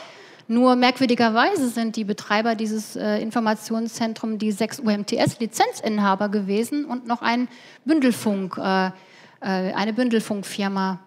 Nur merkwürdigerweise sind die Betreiber dieses äh, Informationszentrums die sechs UMTS-Lizenzinhaber gewesen und noch ein Bündelfunk, äh, äh, eine Bündelfunkfirma,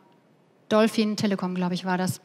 Dolphin Telekom, glaube ich, war das.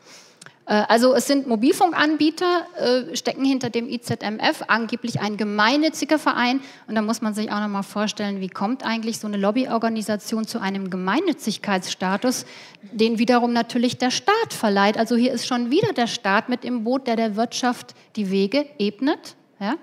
Äh, also es sind Mobilfunkanbieter, äh, stecken hinter dem IZMF, angeblich ein gemeinnütziger Verein. Und da muss man sich auch noch mal vorstellen, wie kommt eigentlich so eine Lobbyorganisation zu einem Gemeinnützigkeitsstatus, den wiederum natürlich der Staat verleiht. Also hier ist schon wieder der Staat mit im Boot, der der Wirtschaft die Wege ebnet. Ja?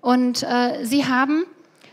Und äh, sie haben,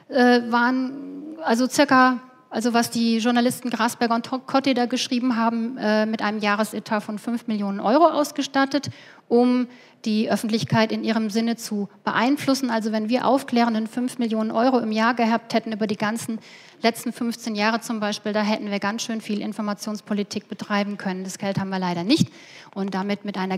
äh, waren also circa also was die Journalisten Grasberger und Kotte da geschrieben haben, äh, mit einem Jahresetat von 5 Millionen Euro ausgestattet, um die Öffentlichkeit in ihrem Sinne zu beeinflussen. Also wenn wir aufklärenden 5 Millionen Euro im Jahr gehabt hätten über die ganzen letzten 15 Jahre zum Beispiel, da hätten wir ganz schön viel Informationspolitik betreiben können. Das Geld haben wir leider nicht. Und damit mit einer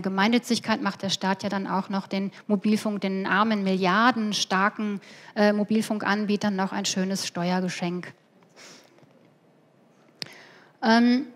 Gemeinnützigkeit macht der Staat ja dann auch noch den Mobilfunk, den armen, milliardenstarken äh, Mobilfunkanbietern noch ein schönes Steuergeschenk. Ähm,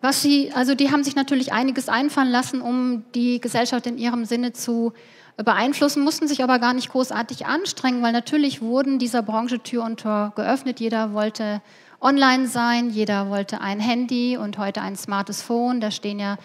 was sie, also die haben sich natürlich einiges einfallen lassen, um die Gesellschaft in ihrem Sinne zu beeinflussen, mussten sich aber gar nicht großartig anstrengen, weil natürlich wurden dieser Branche Tür und Tor geöffnet. Jeder wollte online sein, jeder wollte ein Handy und heute ein smartes Phone. Da stehen ja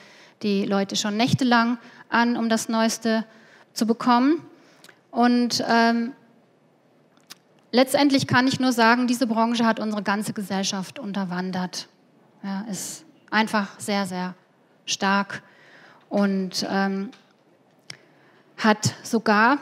die Leute schon nächtelang an, um das Neueste zu bekommen. Und ähm, letztendlich kann ich nur sagen, diese Branche hat unsere ganze Gesellschaft unterwandert. Ja, ist einfach sehr, sehr stark und ähm, hat sogar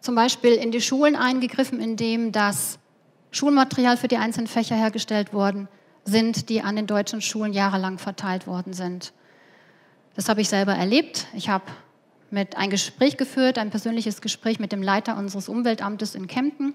zum Beispiel in die Schulen eingegriffen, indem das Schulmaterial für die einzelnen Fächer hergestellt worden sind, die an den deutschen Schulen jahrelang verteilt worden sind. Das habe ich selber erlebt. Ich habe mit ein Gespräch geführt, ein persönliches Gespräch mit dem Leiter unseres Umweltamtes in Kempten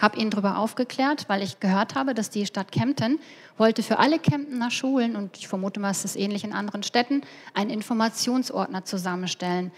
habe ihn darüber aufgeklärt, weil ich gehört habe, dass die Stadt Kempten wollte für alle Kemptener Schulen, und ich vermute mal, es ist ähnlich in anderen Städten, einen Informationsordner zusammenstellen.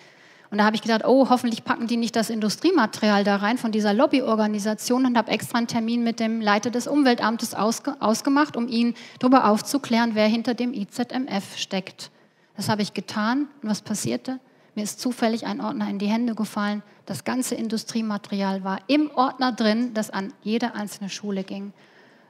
Und da habe ich gedacht, oh, hoffentlich packen die nicht das Industriematerial da rein von dieser Lobbyorganisation und habe extra einen Termin mit dem Leiter des Umweltamtes ausge ausgemacht, um ihn darüber aufzuklären, wer hinter dem IZMF steckt. Das habe ich getan. Und was passierte? Mir ist zufällig ein Ordner in die Hände gefallen. Das ganze Industriematerial war im Ordner drin, das an jede einzelne Schule ging.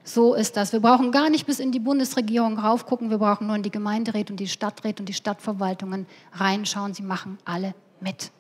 So ist das. Wir brauchen gar nicht bis in die Bundesregierung raufgucken. Wir brauchen nur in die Gemeinderäte und die Stadträte und die Stadtverwaltungen reinschauen. Sie machen alle mit.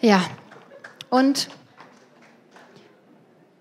Ja, und,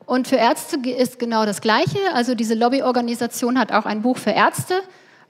und für Ärzte ist genau das Gleiche. Also diese Lobbyorganisation hat auch ein Buch für Ärzte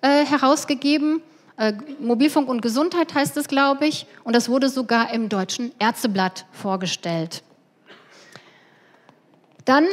äh, herausgegeben. Äh, Mobilfunk und Gesundheit heißt es, glaube ich, und das wurde sogar im deutschen Ärzteblatt vorgestellt. Dann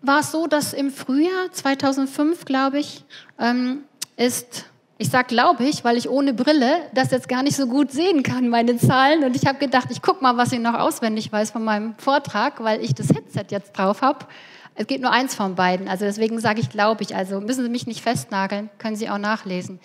war es so, dass im Frühjahr 2005, glaube ich, ähm, ist, ich sage glaube ich, weil ich ohne Brille das jetzt gar nicht so gut sehen kann, meine Zahlen. Und ich habe gedacht, ich gucke mal, was ich noch auswendig weiß von meinem Vortrag, weil ich das Headset jetzt drauf habe. Es geht nur eins von beiden, also deswegen sage ich glaube ich. Also müssen Sie mich nicht festnageln, können Sie auch nachlesen.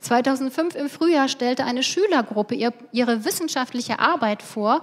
2005 im Frühjahr stellte eine Schülergruppe ihr, ihre wissenschaftliche Arbeit vor,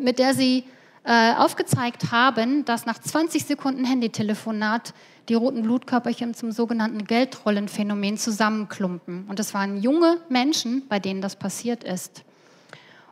mit der sie äh, aufgezeigt haben, dass nach 20 Sekunden Handytelefonat die roten Blutkörperchen zum sogenannten Geldrollenphänomen zusammenklumpen. Und das waren junge Menschen, bei denen das passiert ist.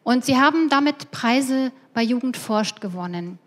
Und sie haben damit Preise bei Jugend forscht gewonnen.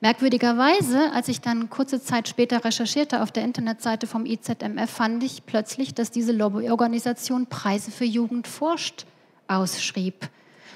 Merkwürdigerweise, als ich dann kurze Zeit später recherchierte auf der Internetseite vom IZMF, fand ich plötzlich, dass diese Lobbyorganisation Preise für Jugend forscht ausschrieb.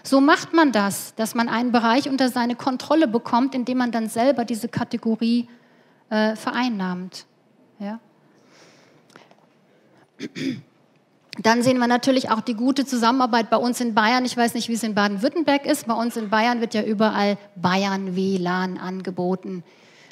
So macht man das, dass man einen Bereich unter seine Kontrolle bekommt, indem man dann selber diese Kategorie äh, vereinnahmt. Ja? Dann sehen wir natürlich auch die gute Zusammenarbeit bei uns in Bayern. Ich weiß nicht, wie es in Baden-Württemberg ist. Bei uns in Bayern wird ja überall Bayern-WLAN angeboten.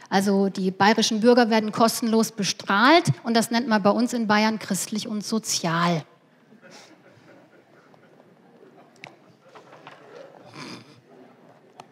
Also die bayerischen Bürger werden kostenlos bestrahlt und das nennt man bei uns in Bayern christlich und sozial.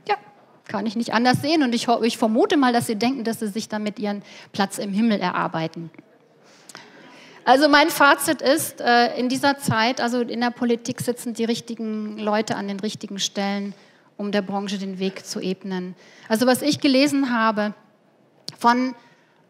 Ja, kann ich nicht anders sehen und ich, ich vermute mal, dass Sie denken, dass Sie sich damit Ihren Platz im Himmel erarbeiten. Also mein Fazit ist, äh, in dieser Zeit, also in der Politik sitzen die richtigen Leute an den richtigen Stellen, um der Branche den Weg zu ebnen. Also was ich gelesen habe von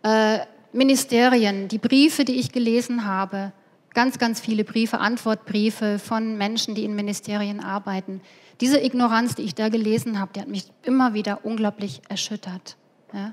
äh, Ministerien, die Briefe, die ich gelesen habe, ganz, ganz viele Briefe, Antwortbriefe von Menschen, die in Ministerien arbeiten. Diese Ignoranz, die ich da gelesen habe, die hat mich immer wieder unglaublich erschüttert. Ja?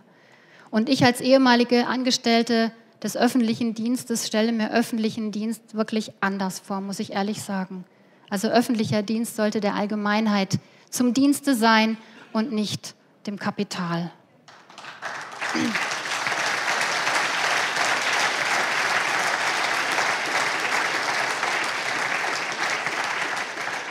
Und ich als ehemalige Angestellte des öffentlichen Dienstes stelle mir öffentlichen Dienst wirklich anders vor, muss ich ehrlich sagen. Also öffentlicher Dienst sollte der Allgemeinheit zum Dienste sein und nicht dem Kapital.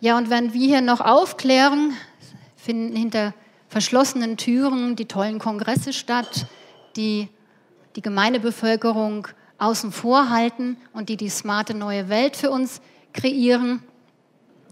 Ja, und wenn wir hier noch aufklären, finden hinter verschlossenen Türen die tollen Kongresse statt, die die Gemeindebevölkerung außen vor halten und die die smarte neue Welt für uns kreieren,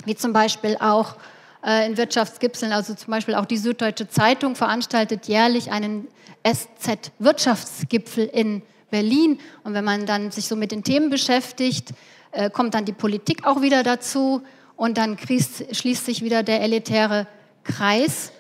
wie zum Beispiel auch äh, in Wirtschaftsgipfeln, also zum Beispiel auch die Süddeutsche Zeitung veranstaltet jährlich einen SZ-Wirtschaftsgipfel in Berlin. Und wenn man dann sich so mit den Themen beschäftigt, äh, kommt dann die Politik auch wieder dazu. Und dann schließt sich wieder der elitäre Kreis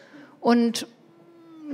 und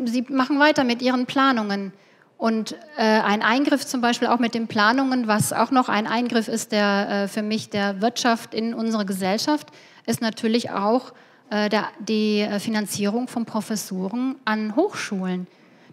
sie machen weiter mit ihren Planungen. Und äh, ein Eingriff zum Beispiel auch mit den Planungen, was auch noch ein Eingriff ist, der äh, für mich der Wirtschaft in unsere Gesellschaft, ist natürlich auch äh, der, die äh, Finanzierung von Professuren an Hochschulen.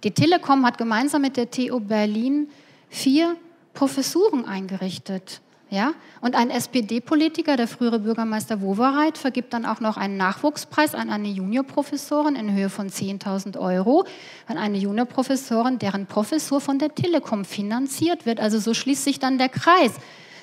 Die Telekom hat gemeinsam mit der TU Berlin vier Professuren eingerichtet. Ja? Und ein SPD-Politiker, der frühere Bürgermeister Wowereit, vergibt dann auch noch einen Nachwuchspreis an eine Juniorprofessorin in Höhe von 10.000 Euro, an eine Juniorprofessorin, deren Professur von der Telekom finanziert wird. Also so schließt sich dann der Kreis.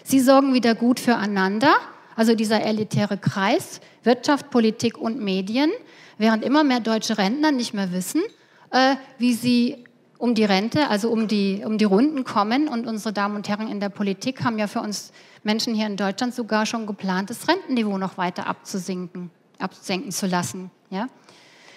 Sie sorgen wieder gut füreinander, also dieser elitäre Kreis, Wirtschaft, Politik und Medien, während immer mehr deutsche Rentner nicht mehr wissen, äh, wie sie um die Rente, also um die, um die Runden kommen. Und unsere Damen und Herren in der Politik haben ja für uns Menschen hier in Deutschland sogar schon geplant, das Rentenniveau noch weiter abzusinken, absenken zu lassen. Ja?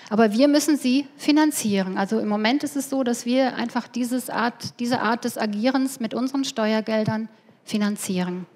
Aber wir müssen sie finanzieren. Also im Moment ist es so, dass wir einfach dieses Art, diese Art des Agierens mit unseren Steuergeldern finanzieren.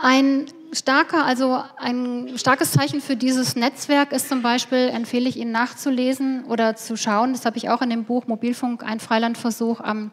Ein starker, also ein starkes Zeichen für dieses Netzwerk ist zum Beispiel, empfehle ich Ihnen nachzulesen oder zu schauen, das habe ich auch in dem Buch Mobilfunk, ein Freilandversuch am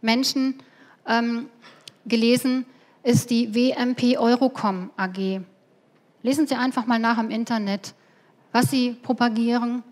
Menschen ähm, gelesen, ist die WMP Eurocom AG. Lesen Sie einfach mal nach im Internet, was Sie propagieren,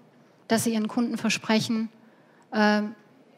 dass Sie Ihren Kunden versprechen, äh,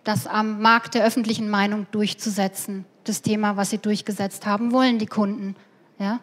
das am Markt der öffentlichen Meinung durchzusetzen. Das Thema, was Sie durchgesetzt haben wollen, die Kunden. Ja?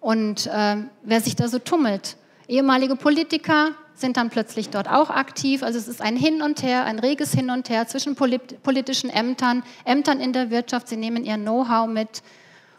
Und äh, wer sich da so tummelt, ehemalige Politiker sind dann plötzlich dort auch aktiv. Also es ist ein Hin und Her, ein reges Hin und Her zwischen polit politischen Ämtern, Ämtern in der Wirtschaft. Sie nehmen ihr Know-how mit.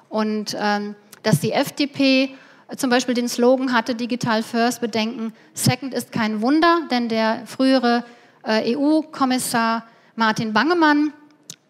Und ähm, dass die FDP zum Beispiel den Slogan hatte, Digital First, bedenken, Second ist kein Wunder, denn der frühere äh, EU-Kommissar Martin Bangemann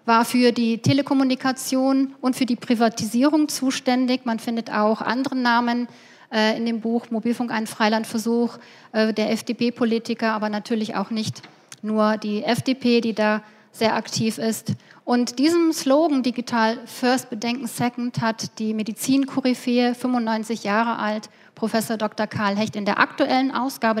war für die Telekommunikation und für die Privatisierung zuständig. Man findet auch andere Namen äh, in dem Buch Mobilfunk ein Freilandversuch äh, der FDP-Politiker, aber natürlich auch nicht nur die FDP, die da sehr aktiv ist. Und diesem Slogan Digital First Bedenken Second hat die Medizin-Koryphäe, 95 Jahre alt, Professor Dr. Karl Hecht in der aktuellen Ausgabe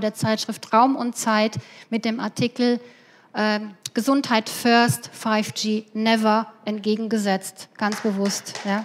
der Zeitschrift Raum und Zeit mit dem Artikel äh, Gesundheit first, 5G never entgegengesetzt, ganz bewusst. Ja.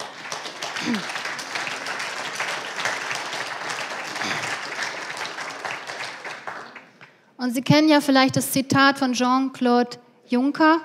Und Sie kennen ja vielleicht das Zitat von Jean-Claude Juncker,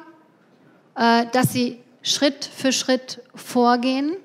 äh, dass Sie Schritt für Schritt vorgehen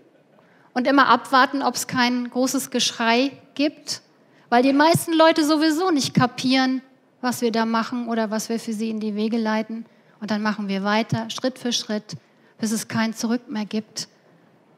und immer abwarten, ob es kein großes Geschrei gibt, weil die meisten Leute sowieso nicht kapieren, was wir da machen oder was wir für sie in die Wege leiten. Und dann machen wir weiter, Schritt für Schritt, bis es kein Zurück mehr gibt.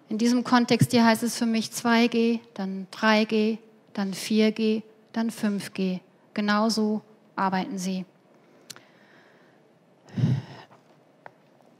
In diesem Kontext hier heißt es für mich 2G, dann 3G, dann 4G, dann 5G. Genauso arbeiten sie.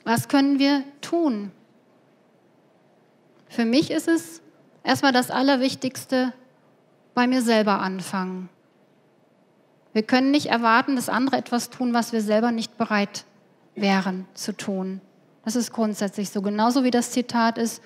Was können wir tun? Für mich ist es erstmal das Allerwichtigste, bei mir selber anfangen. Wir können nicht erwarten, dass andere etwas tun, was wir selber nicht bereit wären zu tun. Das ist grundsätzlich so. Genauso wie das Zitat ist,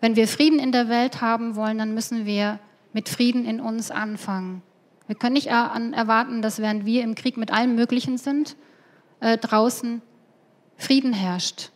wenn wir Frieden in der Welt haben wollen, dann müssen wir mit Frieden in uns anfangen. Wir können nicht erwarten, dass während wir im Krieg mit allem Möglichen sind, äh, draußen Frieden herrscht.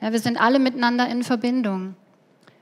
Ja, wir sind alle miteinander in Verbindung.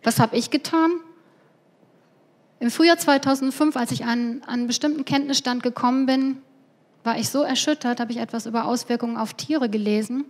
Was habe ich getan? Im Frühjahr 2005, als ich an, an einen bestimmten Kenntnisstand gekommen bin, war ich so erschüttert, habe ich etwas über Auswirkungen auf Tiere gelesen.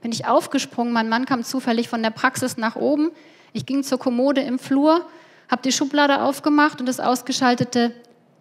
Bin ich aufgesprungen, mein Mann kam zufällig von der Praxis nach oben. Ich ging zur Kommode im Flur, habe die Schublade aufgemacht und das ausgeschaltete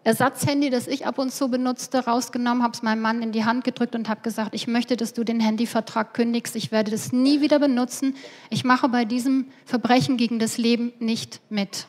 Ersatzhandy, das ich ab und zu benutzte, rausgenommen, habe es meinem Mann in die Hand gedrückt und habe gesagt, ich möchte, dass du den Handyvertrag kündigst. Ich werde das nie wieder benutzen. Ich mache bei diesem Verbrechen gegen das Leben nicht mit.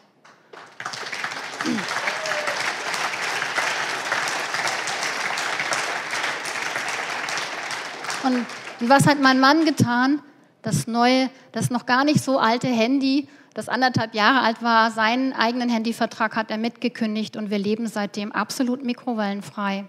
Und, was hat mein Mann getan? Das neue, das noch gar nicht so alte Handy, das anderthalb Jahre alt war, seinen eigenen Handyvertrag hat er mitgekündigt und wir leben seitdem absolut mikrowellenfrei.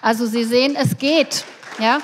Also Sie sehen, es geht. Ja?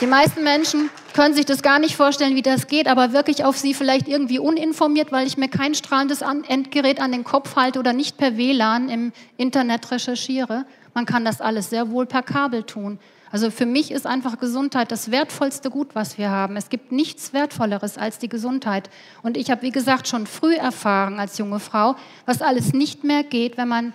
Die meisten Menschen können sich das gar nicht vorstellen, wie das geht, aber wirklich auf sie vielleicht irgendwie uninformiert, weil ich mir kein strahlendes Endgerät an den Kopf halte oder nicht per WLAN im Internet recherchiere. Man kann das alles sehr wohl per Kabel tun. Also für mich ist einfach Gesundheit das wertvollste Gut, was wir haben. Es gibt nichts Wertvolleres als die Gesundheit. Und ich habe, wie gesagt, schon früh erfahren als junge Frau, was alles nicht mehr geht, wenn man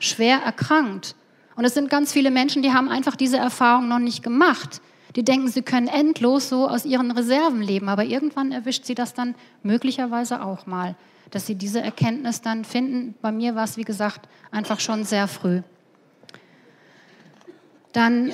schwer erkrankt. Und es sind ganz viele Menschen, die haben einfach diese Erfahrung noch nicht gemacht. Die denken, sie können endlos so aus ihren Reserven leben, aber irgendwann erwischt sie das dann möglicherweise auch mal, dass sie diese Erkenntnis dann finden. Bei mir war es, wie gesagt, einfach schon sehr früh. Dann,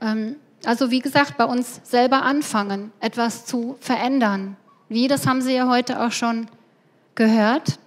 ähm, also wie gesagt, bei uns selber anfangen, etwas zu verändern. Wie, das haben Sie ja heute auch schon gehört.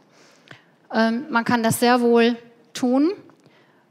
Ähm, man kann das sehr wohl tun.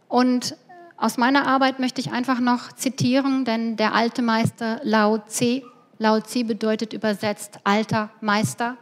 Und aus meiner Arbeit möchte ich einfach noch zitieren, denn der alte Meister Lao Tse, Lao Tse bedeutet übersetzt alter Meister.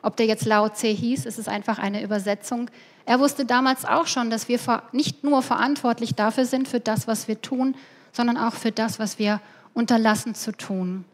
Ob der jetzt Lao Tse hieß, ist es einfach eine Übersetzung. Er wusste damals auch schon, dass wir nicht nur verantwortlich dafür sind, für das, was wir tun, sondern auch für das, was wir unterlassen zu tun.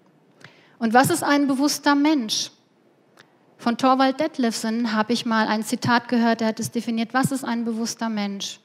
Und was ist ein bewusster Mensch? Von Thorwald Detlefsen habe ich mal ein Zitat gehört, der hat es definiert, was ist ein bewusster Mensch?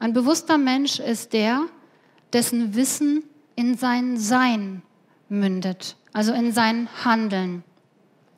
Ein bewusster Mensch ist der, dessen Wissen in sein Sein mündet, also in sein Handeln.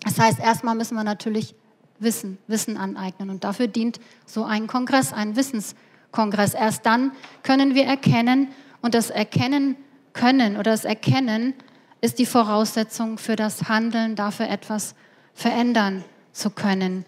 Das heißt, erstmal müssen wir natürlich Wissen, Wissen aneignen und dafür dient so ein Kongress, ein Wissenskongress. Erst dann können wir erkennen und das Erkennen können oder das Erkennen ist die Voraussetzung für das Handeln, dafür etwas verändern zu können.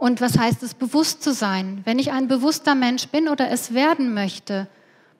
Und was heißt es, bewusst zu sein? Wenn ich ein bewusster Mensch bin oder es werden möchte,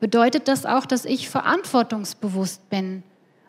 bedeutet das auch, dass ich verantwortungsbewusst bin.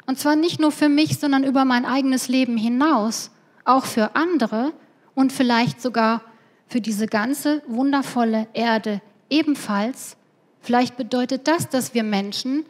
Und zwar nicht nur für mich, sondern über mein eigenes Leben hinaus, auch für andere und vielleicht sogar für diese ganze wundervolle Erde ebenfalls. Vielleicht bedeutet das, dass wir Menschen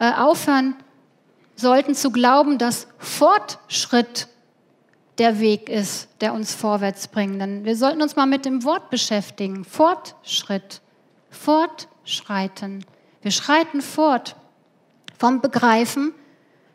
äh, aufhören sollten zu glauben, dass Fortschritt der Weg ist, der uns vorwärts bringt. Denn wir sollten uns mal mit dem Wort beschäftigen. Fortschritt, fortschreiten. Wir schreiten fort vom Begreifen,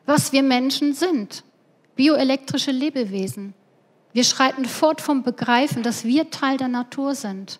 was wir Menschen sind. Bioelektrische Lebewesen. Wir schreiten fort vom Begreifen, dass wir Teil der Natur sind.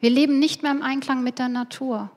Wir leben nicht mehr im Einklang mit der Natur.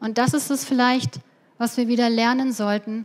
Und das ist es vielleicht, was wir wieder lernen sollten,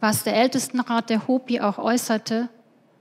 was der Ältestenrat der Hopi auch äußerte,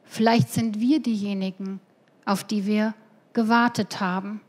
vielleicht sind wir diejenigen, auf die wir gewartet haben.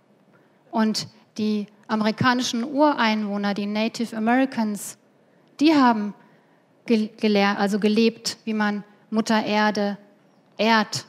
Und die amerikanischen Ureinwohner, die Native Americans, die haben gelehrt, also gelebt, wie man Mutter Erde ehrt.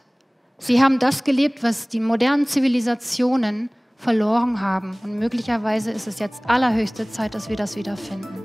Sie haben das gelebt, was die modernen Zivilisationen verloren haben. Und möglicherweise ist es jetzt allerhöchste Zeit, dass wir das wiederfinden.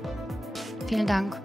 Vielen Dank.